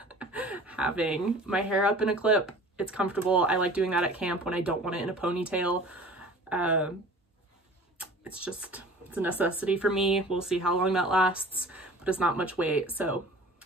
having my hair up in a clip. It's comfortable. I like doing that at camp when I don't want it in a ponytail. Um, it's just, it's a necessity for me. We'll see how long that lasts but it's not much weight. So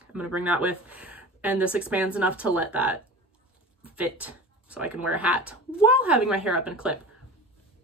I'm gonna bring that with. And this expands enough to let that fit so I can wear a hat while having my hair up in a clip.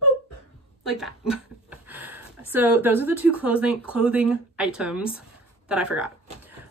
Boop, like that. so those are the two clothing, clothing items that I forgot.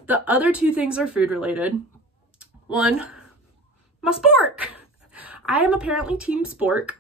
The other two things are food related. One, my spork. I am apparently team spork.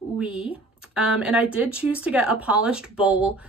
We, um, and I did choose to get a polished bowl.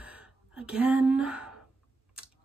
Again,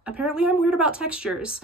apparently I'm weird about textures.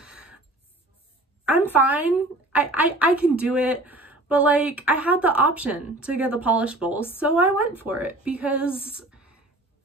I'm fine. I, I, I can do it. But like I had the option to get the polished bowls, so I went for it because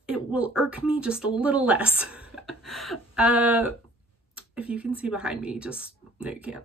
it will irk me just a little less. uh, if you can see behind me, just, no you can't.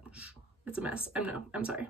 It's a mess. I'm no, I'm sorry.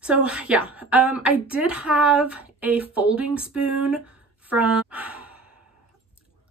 So yeah, um, I did have a folding spoon from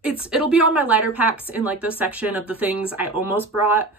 it's it'll be on my lighter packs in like the section of the things I almost brought.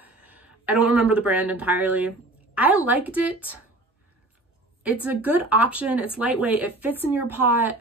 I don't remember the brand entirely. I liked it. It's a good option. It's lightweight. It fits in your pot.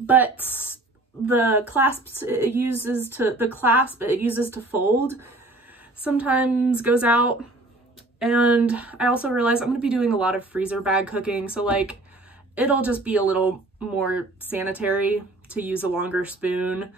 But the clasps it uses to, the clasp it uses to fold sometimes goes out. And I also realized I'm going to be doing a lot of freezer bag cooking. So like it'll just be a little more sanitary to use a longer spoon.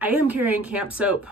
I am carrying camp soap,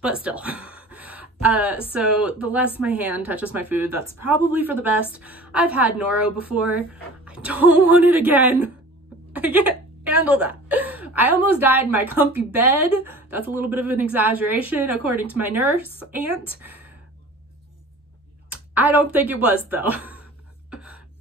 but still. Uh, so the less my hand touches my food, that's probably for the best. I've had Noro before. I don't want it again. I can't handle that. I almost died in my comfy bed. That's a little bit of an exaggeration according to my nurse aunt. I don't think it was though.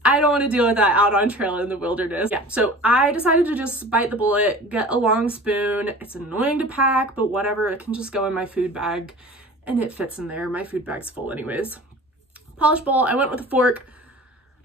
I don't want to deal with that out on trail in the wilderness. Yeah, so I decided to just bite the bullet, get a long spoon. It's annoying to pack, but whatever, it can just go in my food bag and it fits in there. My food bag's full anyways. Polish bowl, I went with a fork.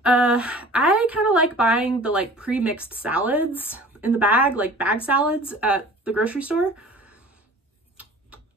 Uh, I kind of like buying the like pre-mixed salads in the bag, like bag salads at the grocery store.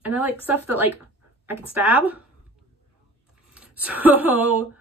And I like stuff that like I can stab. So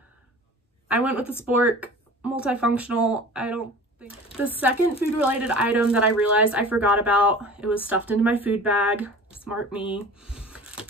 I went with the Spork multifunctional. I don't think. The second food related item that I realized I forgot about, it was stuffed into my food bag, smart me,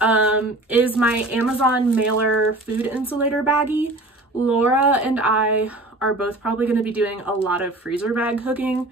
um, is my Amazon mailer food insulator baggie. Laura and I are both probably going to be doing a lot of freezer bag cooking.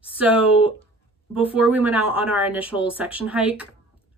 So before we went out on our initial section hike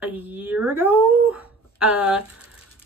a year ago, uh,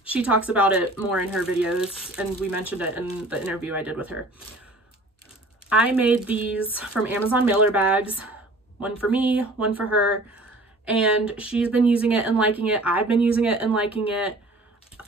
she talks about it more in her videos and we mentioned it in the interview I did with her. I made these from Amazon mailer bags, one for me, one for her, and she's been using it and liking it. I've been using it and liking it.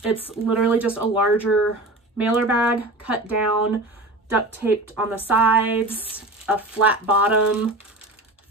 It's literally just a larger mailer bag, cut down, duct taped on the sides, a flat bottom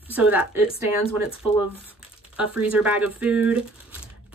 so that it stands when it's full of a freezer bag of food.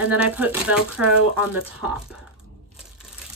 And then I put Velcro on the top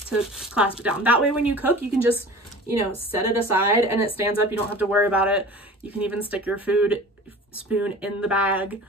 to clasp it down. That way when you cook, you can just, you know, set it aside and it stands up. You don't have to worry about it. You can even stick your food spoon in the bag.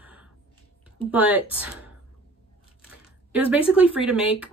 But it was basically free to make.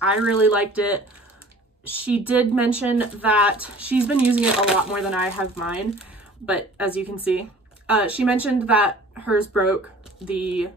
I really liked it. She did mention that she's been using it a lot more than I have mine. But as you can see, Uh, she mentioned that hers broke the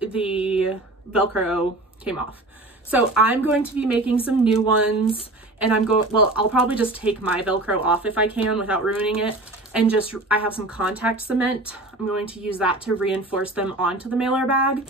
the Velcro came off. So I'm going to be making some new ones and I'm going, well, I'll probably just take my Velcro off if I can without ruining it. And just, I have some contact cement. I'm going to use that to reinforce them onto the mailer bag.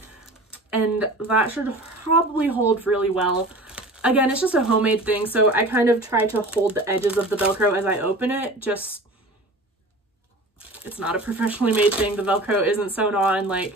And that should probably hold really well. Again, it's just a homemade thing. So I kind of try to hold the edges of the Velcro as I open it. Just, it's not a professionally made thing. The Velcro isn't sewn on. Like,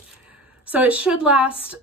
so it should last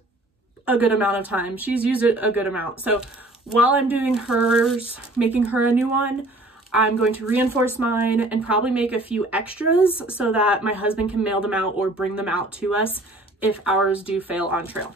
a good amount of time. She's used it a good amount. So while I'm doing hers, making her a new one, I'm going to reinforce mine and probably make a few extras so that my husband can mail them out or bring them out to us if ours do fail on trail.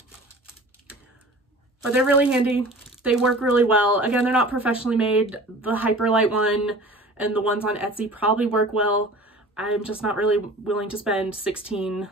But they're really handy. They work really well. Again, they're not professionally made. The Hyperlite one and the ones on Etsy probably work well. I'm just not really willing to spend 16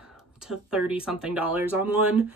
to 30 something dollars on one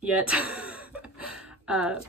yet. uh,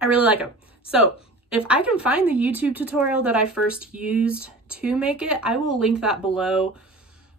I really like them. So if I can find the YouTube tutorial that I first used to make it, I will link that below.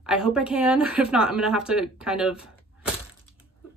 I hope I can. If not, I'm gonna have to kind of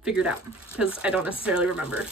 figure it out because I don't necessarily remember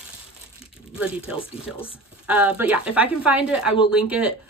the details details. Uh, but yeah, if I can find it, I will link it.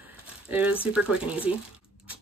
It was super quick and easy.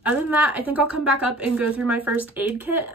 Other than that, I think I'll come back up and go through my first aid kit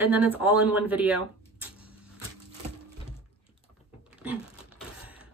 and then it's all in one video.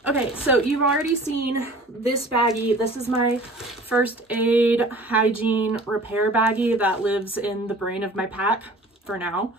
Okay, so you've already seen this baggie. This is my first aid hygiene repair baggie that lives in the brain of my pack for now.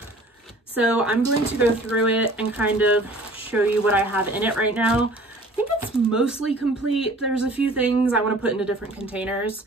So I'm going to go through it and kind of show you what I have in it right now. I think it's mostly complete. There's a few things I want to put into different containers,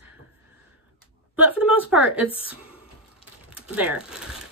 but for the most part, it's there.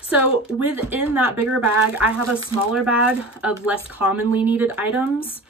So within that bigger bag, I have a smaller bag of less commonly needed items.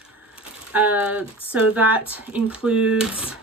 Uh, so that includes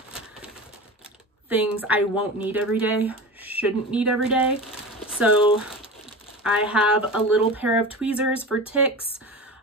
things I won't need every day, shouldn't need every day. So I have a little pair of tweezers for ticks.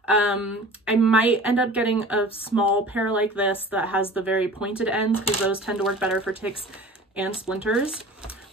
Um, I might end up getting a small pair like this that has the very pointed ends because those tend to work better for ticks and splinters.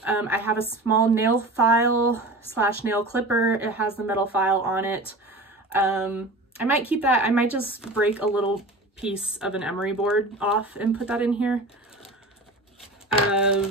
Um, I have a small nail file slash nail clipper. It has the metal file on it. Um, I might keep that. I might just break a little piece of an emery board off and put that in here. Uh,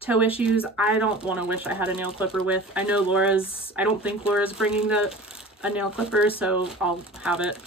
toe issues, I don't want to wish I had a nail clipper with. I know Laura's, I don't think Laura's bringing the a nail clipper, so I'll have it.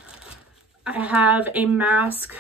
I have a mask.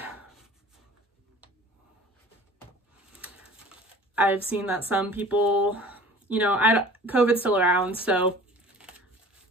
I've seen that some people, you know, I COVID's still around, so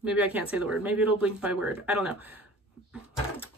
maybe I can't say the word. Maybe it'll blink my word. I don't know.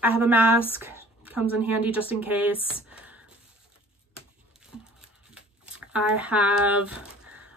I have a mask, comes in handy just in case. I have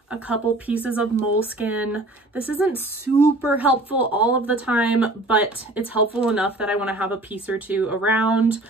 a couple pieces of moleskin. This isn't super helpful all of the time, but it's helpful enough that I want to have a piece or two around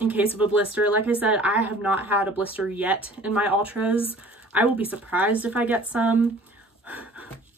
in case of a blister. Like I said, I have not had a blister yet in my Altras. I will be surprised if I get some,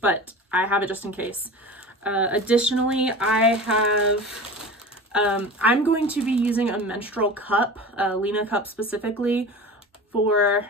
but I have it just in case. Uh, additionally, I have um, I'm going to be using a menstrual cup, a Lena cup specifically, for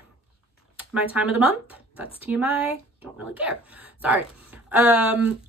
my time of the month. That's TMI, don't really care. Sorry. Um,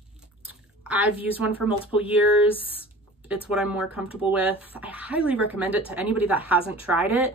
I've used one for multiple years. It's what I'm more comfortable with. I highly recommend it to anybody that hasn't tried it.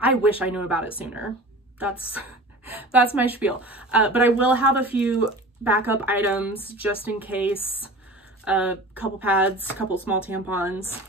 I wish I knew about it sooner. That's, that's my spiel. Uh, but I will have a few backup items just in case a couple pads, a couple small tampons.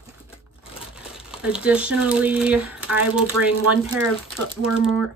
Additionally, I will bring one pair of foot warmer.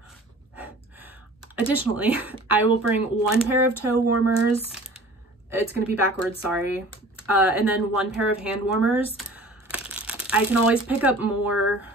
Additionally, I will bring one pair of toe warmers. It's going to be backwards, sorry. Uh, and then one pair of hand warmers. I can always pick up more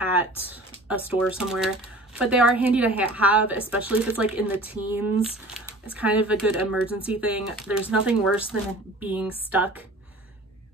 at a store somewhere, but they are handy to ha have, especially if it's like in the teens it's kind of a good emergency thing. There's nothing worse than being stuck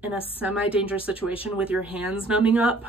in a semi-dangerous situation with your hands numbing up.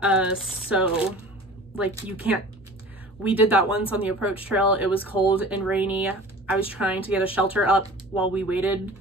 Uh, so like you can't, we did that once on the approach trail. It was cold and rainy. I was trying to get a shelter up while we waited.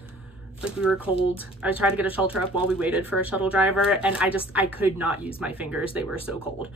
Like we were cold. I tried to get a shelter up while we waited for a shuttle driver and I just, I could not use my fingers. They were so cold.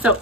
So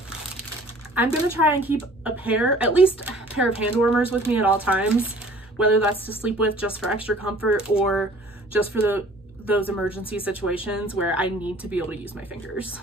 I'm gonna try and keep a pair, at least pair of hand warmers with me at all times, whether that's to sleep with just for extra comfort or just for the those emergency situations where I need to be able to use my fingers.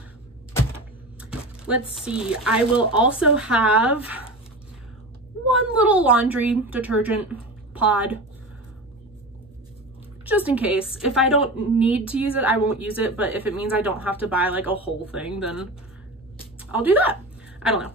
Let's see, I will also have one little laundry detergent pod just in case. If I don't need to use it, I won't use it, but if it means I don't have to buy like a whole thing, then I'll do that. I don't know.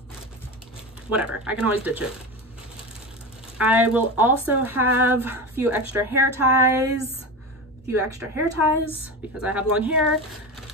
Whatever, I can always ditch it. I will also have a few extra hair ties, a few extra hair ties because I have long hair.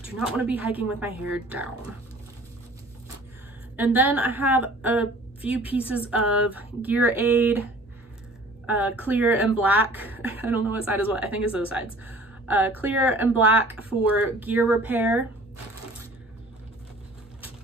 Do not want to be hiking with my hair down. And then I have a few pieces of Gear Aid uh, clear and black. I don't know what side is what, I think it's those sides. Uh, clear and black for gear repair.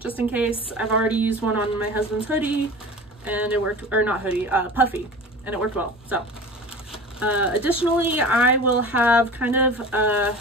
Just in case, I've already used one on my husband's hoodie and it worked, or not hoodie, uh, puffy, and it worked well, so. Uh, additionally, I will have kind of a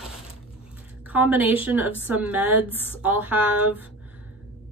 combination of some meds. I'll have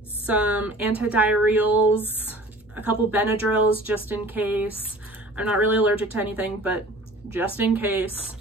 some antidiarrheals, a couple Benadryls just in case, I'm not really allergic to anything, but just in case,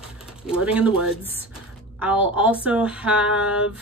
living in the woods. I'll also have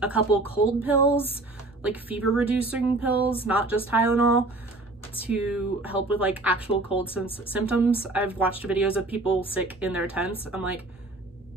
a couple cold pills, like fever reducing pills, not just Tylenol, to help with like actual cold symptoms. I've watched videos of people sick in their tents. I'm like,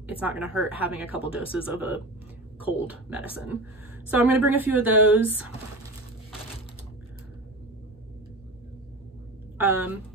it's not gonna hurt having a couple doses of a cold medicine. So I'm gonna bring a few of those. Um,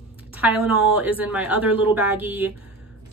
Tylenol is in my other little baggie,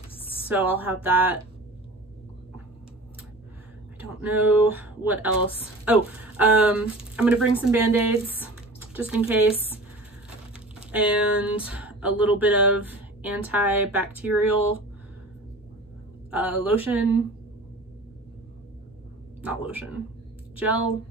so I'll have that. I don't know what else. Oh, um, I'm gonna bring some Band-Aids just in case, and a little bit of antibacterial uh, lotion, not lotion, gel.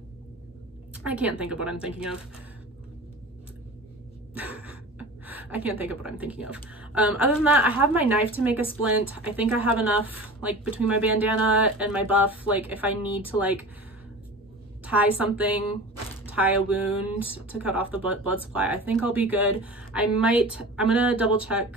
I can't think of what I'm thinking of. I can't think of what I'm thinking of. Um, other than that, I have my knife to make a splint. I think I have enough like between my bandana and my buff, like if I need to like tie something, tie a wound to cut off the blood, supply, I think I'll be good. I might, I'm gonna double check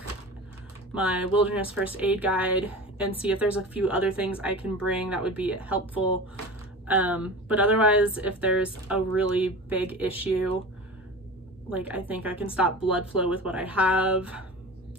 my wilderness first aid guide and see if there's a few other things I can bring that would be helpful. Um, but otherwise, if there's a really big issue, like I think I can stop blood flow with what I have.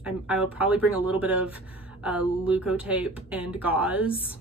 I'm, I will probably bring a little bit of uh, leukotape and gauze,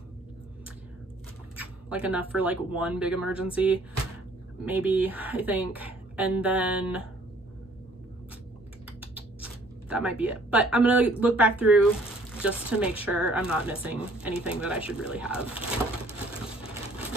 like enough for like one big emergency, maybe I think, and then that might be it. But I'm gonna look back through just to make sure I'm not missing anything that I should really have.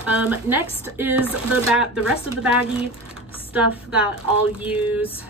Um, next is the, the rest of the baggie stuff that I'll use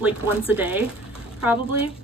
like once a day, probably.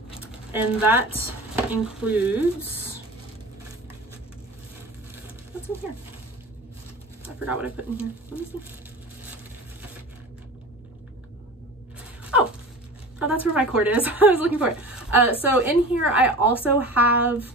And that includes, what's in here? I forgot what I put in here. Let me see. Oh, oh, that's where my cord is. I was looking for it. Uh, so in here, I also have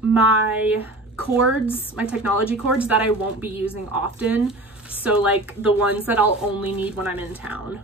my cords, my technology cords that I won't be using often. So like the ones that I'll only need when I'm in town.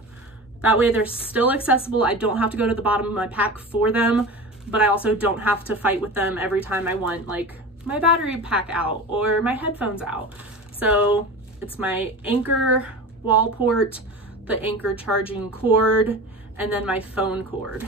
That way they're still accessible. I don't have to go to the bottom of my pack for them, but I also don't have to fight with them every time I want like my battery pack out or my headphones out. So it's my Anker wall port, the Anker charging cord, and then my phone cord.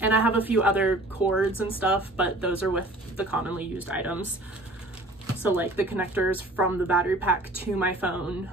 And I have a few other cords and stuff, but those are with the commonly used items. So like the connectors from the battery pack to my phone,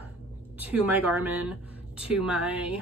to my Garmin, to my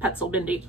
Petzl Bindi.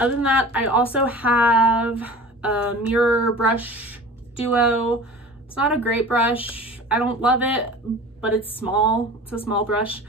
Other than that, I also have a mirror brush duo. It's not a great brush. I don't love it, but it's small. It's a small brush.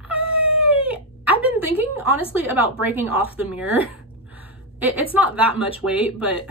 I, I've been thinking honestly about breaking off the mirror. It, it's not that much weight, but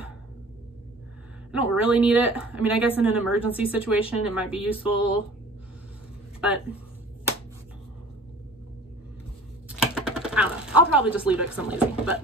I don't really need it. I mean, I guess in an emergency situation, it might be useful, but I don't know. I'll probably just leave it because I'm lazy, but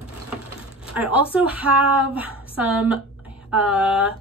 I also have some uh,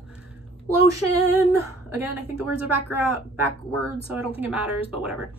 lotion. Again, I think the words are back backwards, so I don't think it matters, but whatever.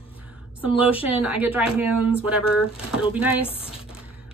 Some lotion. I get dry hands, whatever. It'll be nice.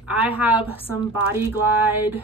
I have some Body Glide,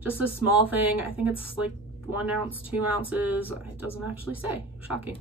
just a small thing. I think it's like one ounce, two ounces. It doesn't actually say, shocking.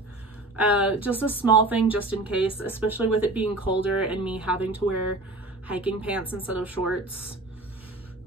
Uh, just a small thing just in case, especially with it being colder and me having to wear hiking pants instead of shorts.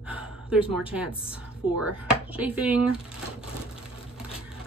There's more chance for chafing.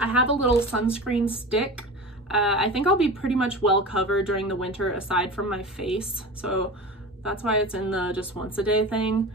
I have a little sunscreen stick. Uh, I think I'll be pretty much well covered during the winter aside from my face. So that's why it's in the just once a day thing.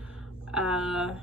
Uh,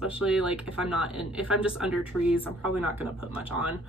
especially like if I'm not in, if I'm just under trees, I'm probably not gonna put much on.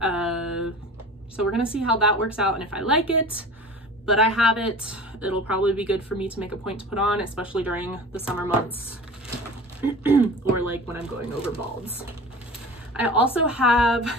Uh, so we're gonna see how that works out and if I like it, but I have it. It'll probably be good for me to make a point to put on, especially during the summer months or like when I'm going over balds. I also have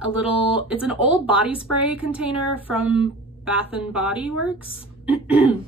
a little, it's an old body spray container from Bath and Body Works.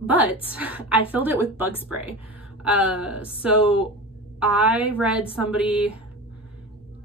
but I filled it with bug spray. Uh, so I read somebody,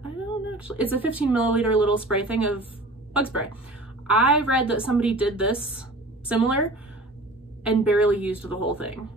I don't actually, it's a 15 milliliter little spray thing of bug spray. I read that somebody did this similar and barely used the whole thing.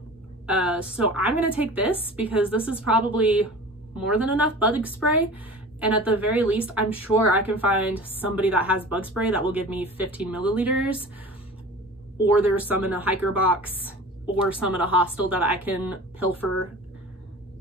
Uh, so I'm gonna take this because this is probably more than enough bug spray. And at the very least, I'm sure I can find somebody that has bug spray that will give me 15 milliliters or there's some in a hiker box or some at a hostel that I can pilfer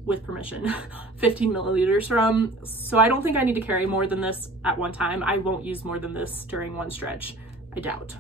with permission 15 milliliters from. So I don't think I need to carry more than this at one time. I won't use more than this during one stretch. I doubt.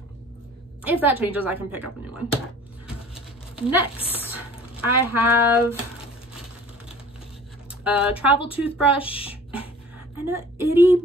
If that changes, I can pick up a new one. Next, I have a travel toothbrush and an itty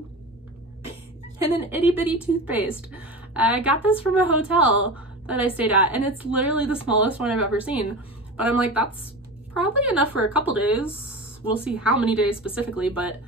and an itty bitty toothpaste. I got this from a hotel that I stayed at and it's literally the smallest one I've ever seen. But I'm like, that's probably enough for a couple days. We'll see how many days specifically, but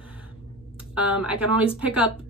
um, I can always pick up,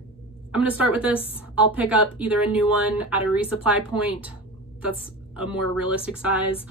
I'm gonna start with this. I'll pick up either a new one at a resupply point that's a more realistic size,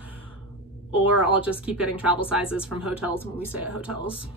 or I'll just keep getting travel sizes from hotels when we stay at hotels.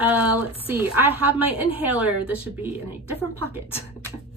Uh, let's see, I have my inhaler. This should be in a different pocket.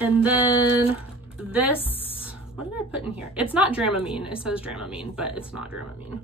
and then this, what did I put in here? It's not Dramamine. It says Dramamine, but it's not Dramamine.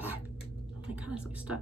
Oh my God, it's like stuck.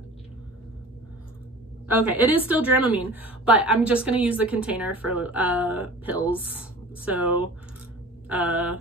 Okay, it is still Dramamine, but I'm just gonna use the container for uh, pills. So, uh,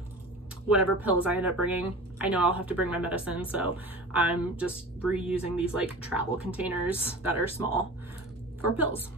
whatever pills I end up bringing, I know I'll have to bring my medicine, so I'm just reusing these like travel containers that are small for pills.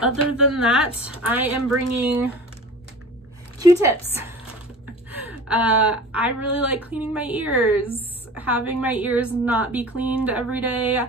Other than that, I am bringing Q-tips. Uh, I really like cleaning my ears. Having my ears not be cleaned every day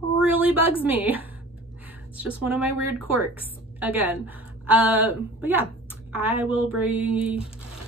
really bugs me. It's just one of my weird quirks, again. Uh, but yeah, I will be,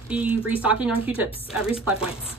be restocking on Q-tips at resupply points.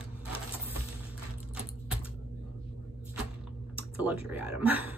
It's a luxury item.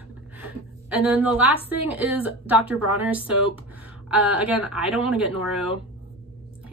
and then the last thing is Dr. Bronner's soap. Uh, again, I don't want to get Noro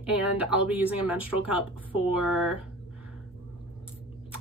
and I'll be using a menstrual cup for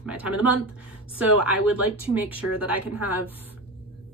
my time of the month. So I would like to make sure that I can have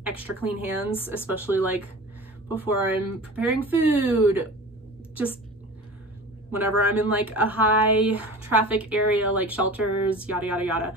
extra clean hands, especially like before I'm preparing food, just whenever I'm in like a high traffic area like shelters, yada, yada, yada.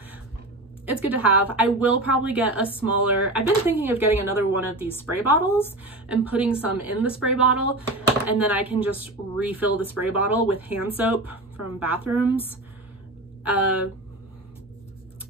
It's good to have. I will probably get a smaller, I've been thinking of getting another one of these spray bottles and putting some in the spray bottle and then I can just refill the spray bottle with hand soap from bathrooms. Uh,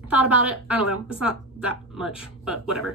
thought about it. I don't know. It's not that much, but whatever.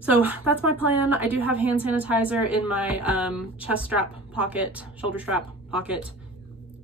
So that's my plan. I do have hand sanitizer in my um, chest strap pocket, shoulder strap pocket.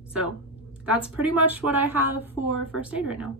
So that's pretty much what I have for first aid right now.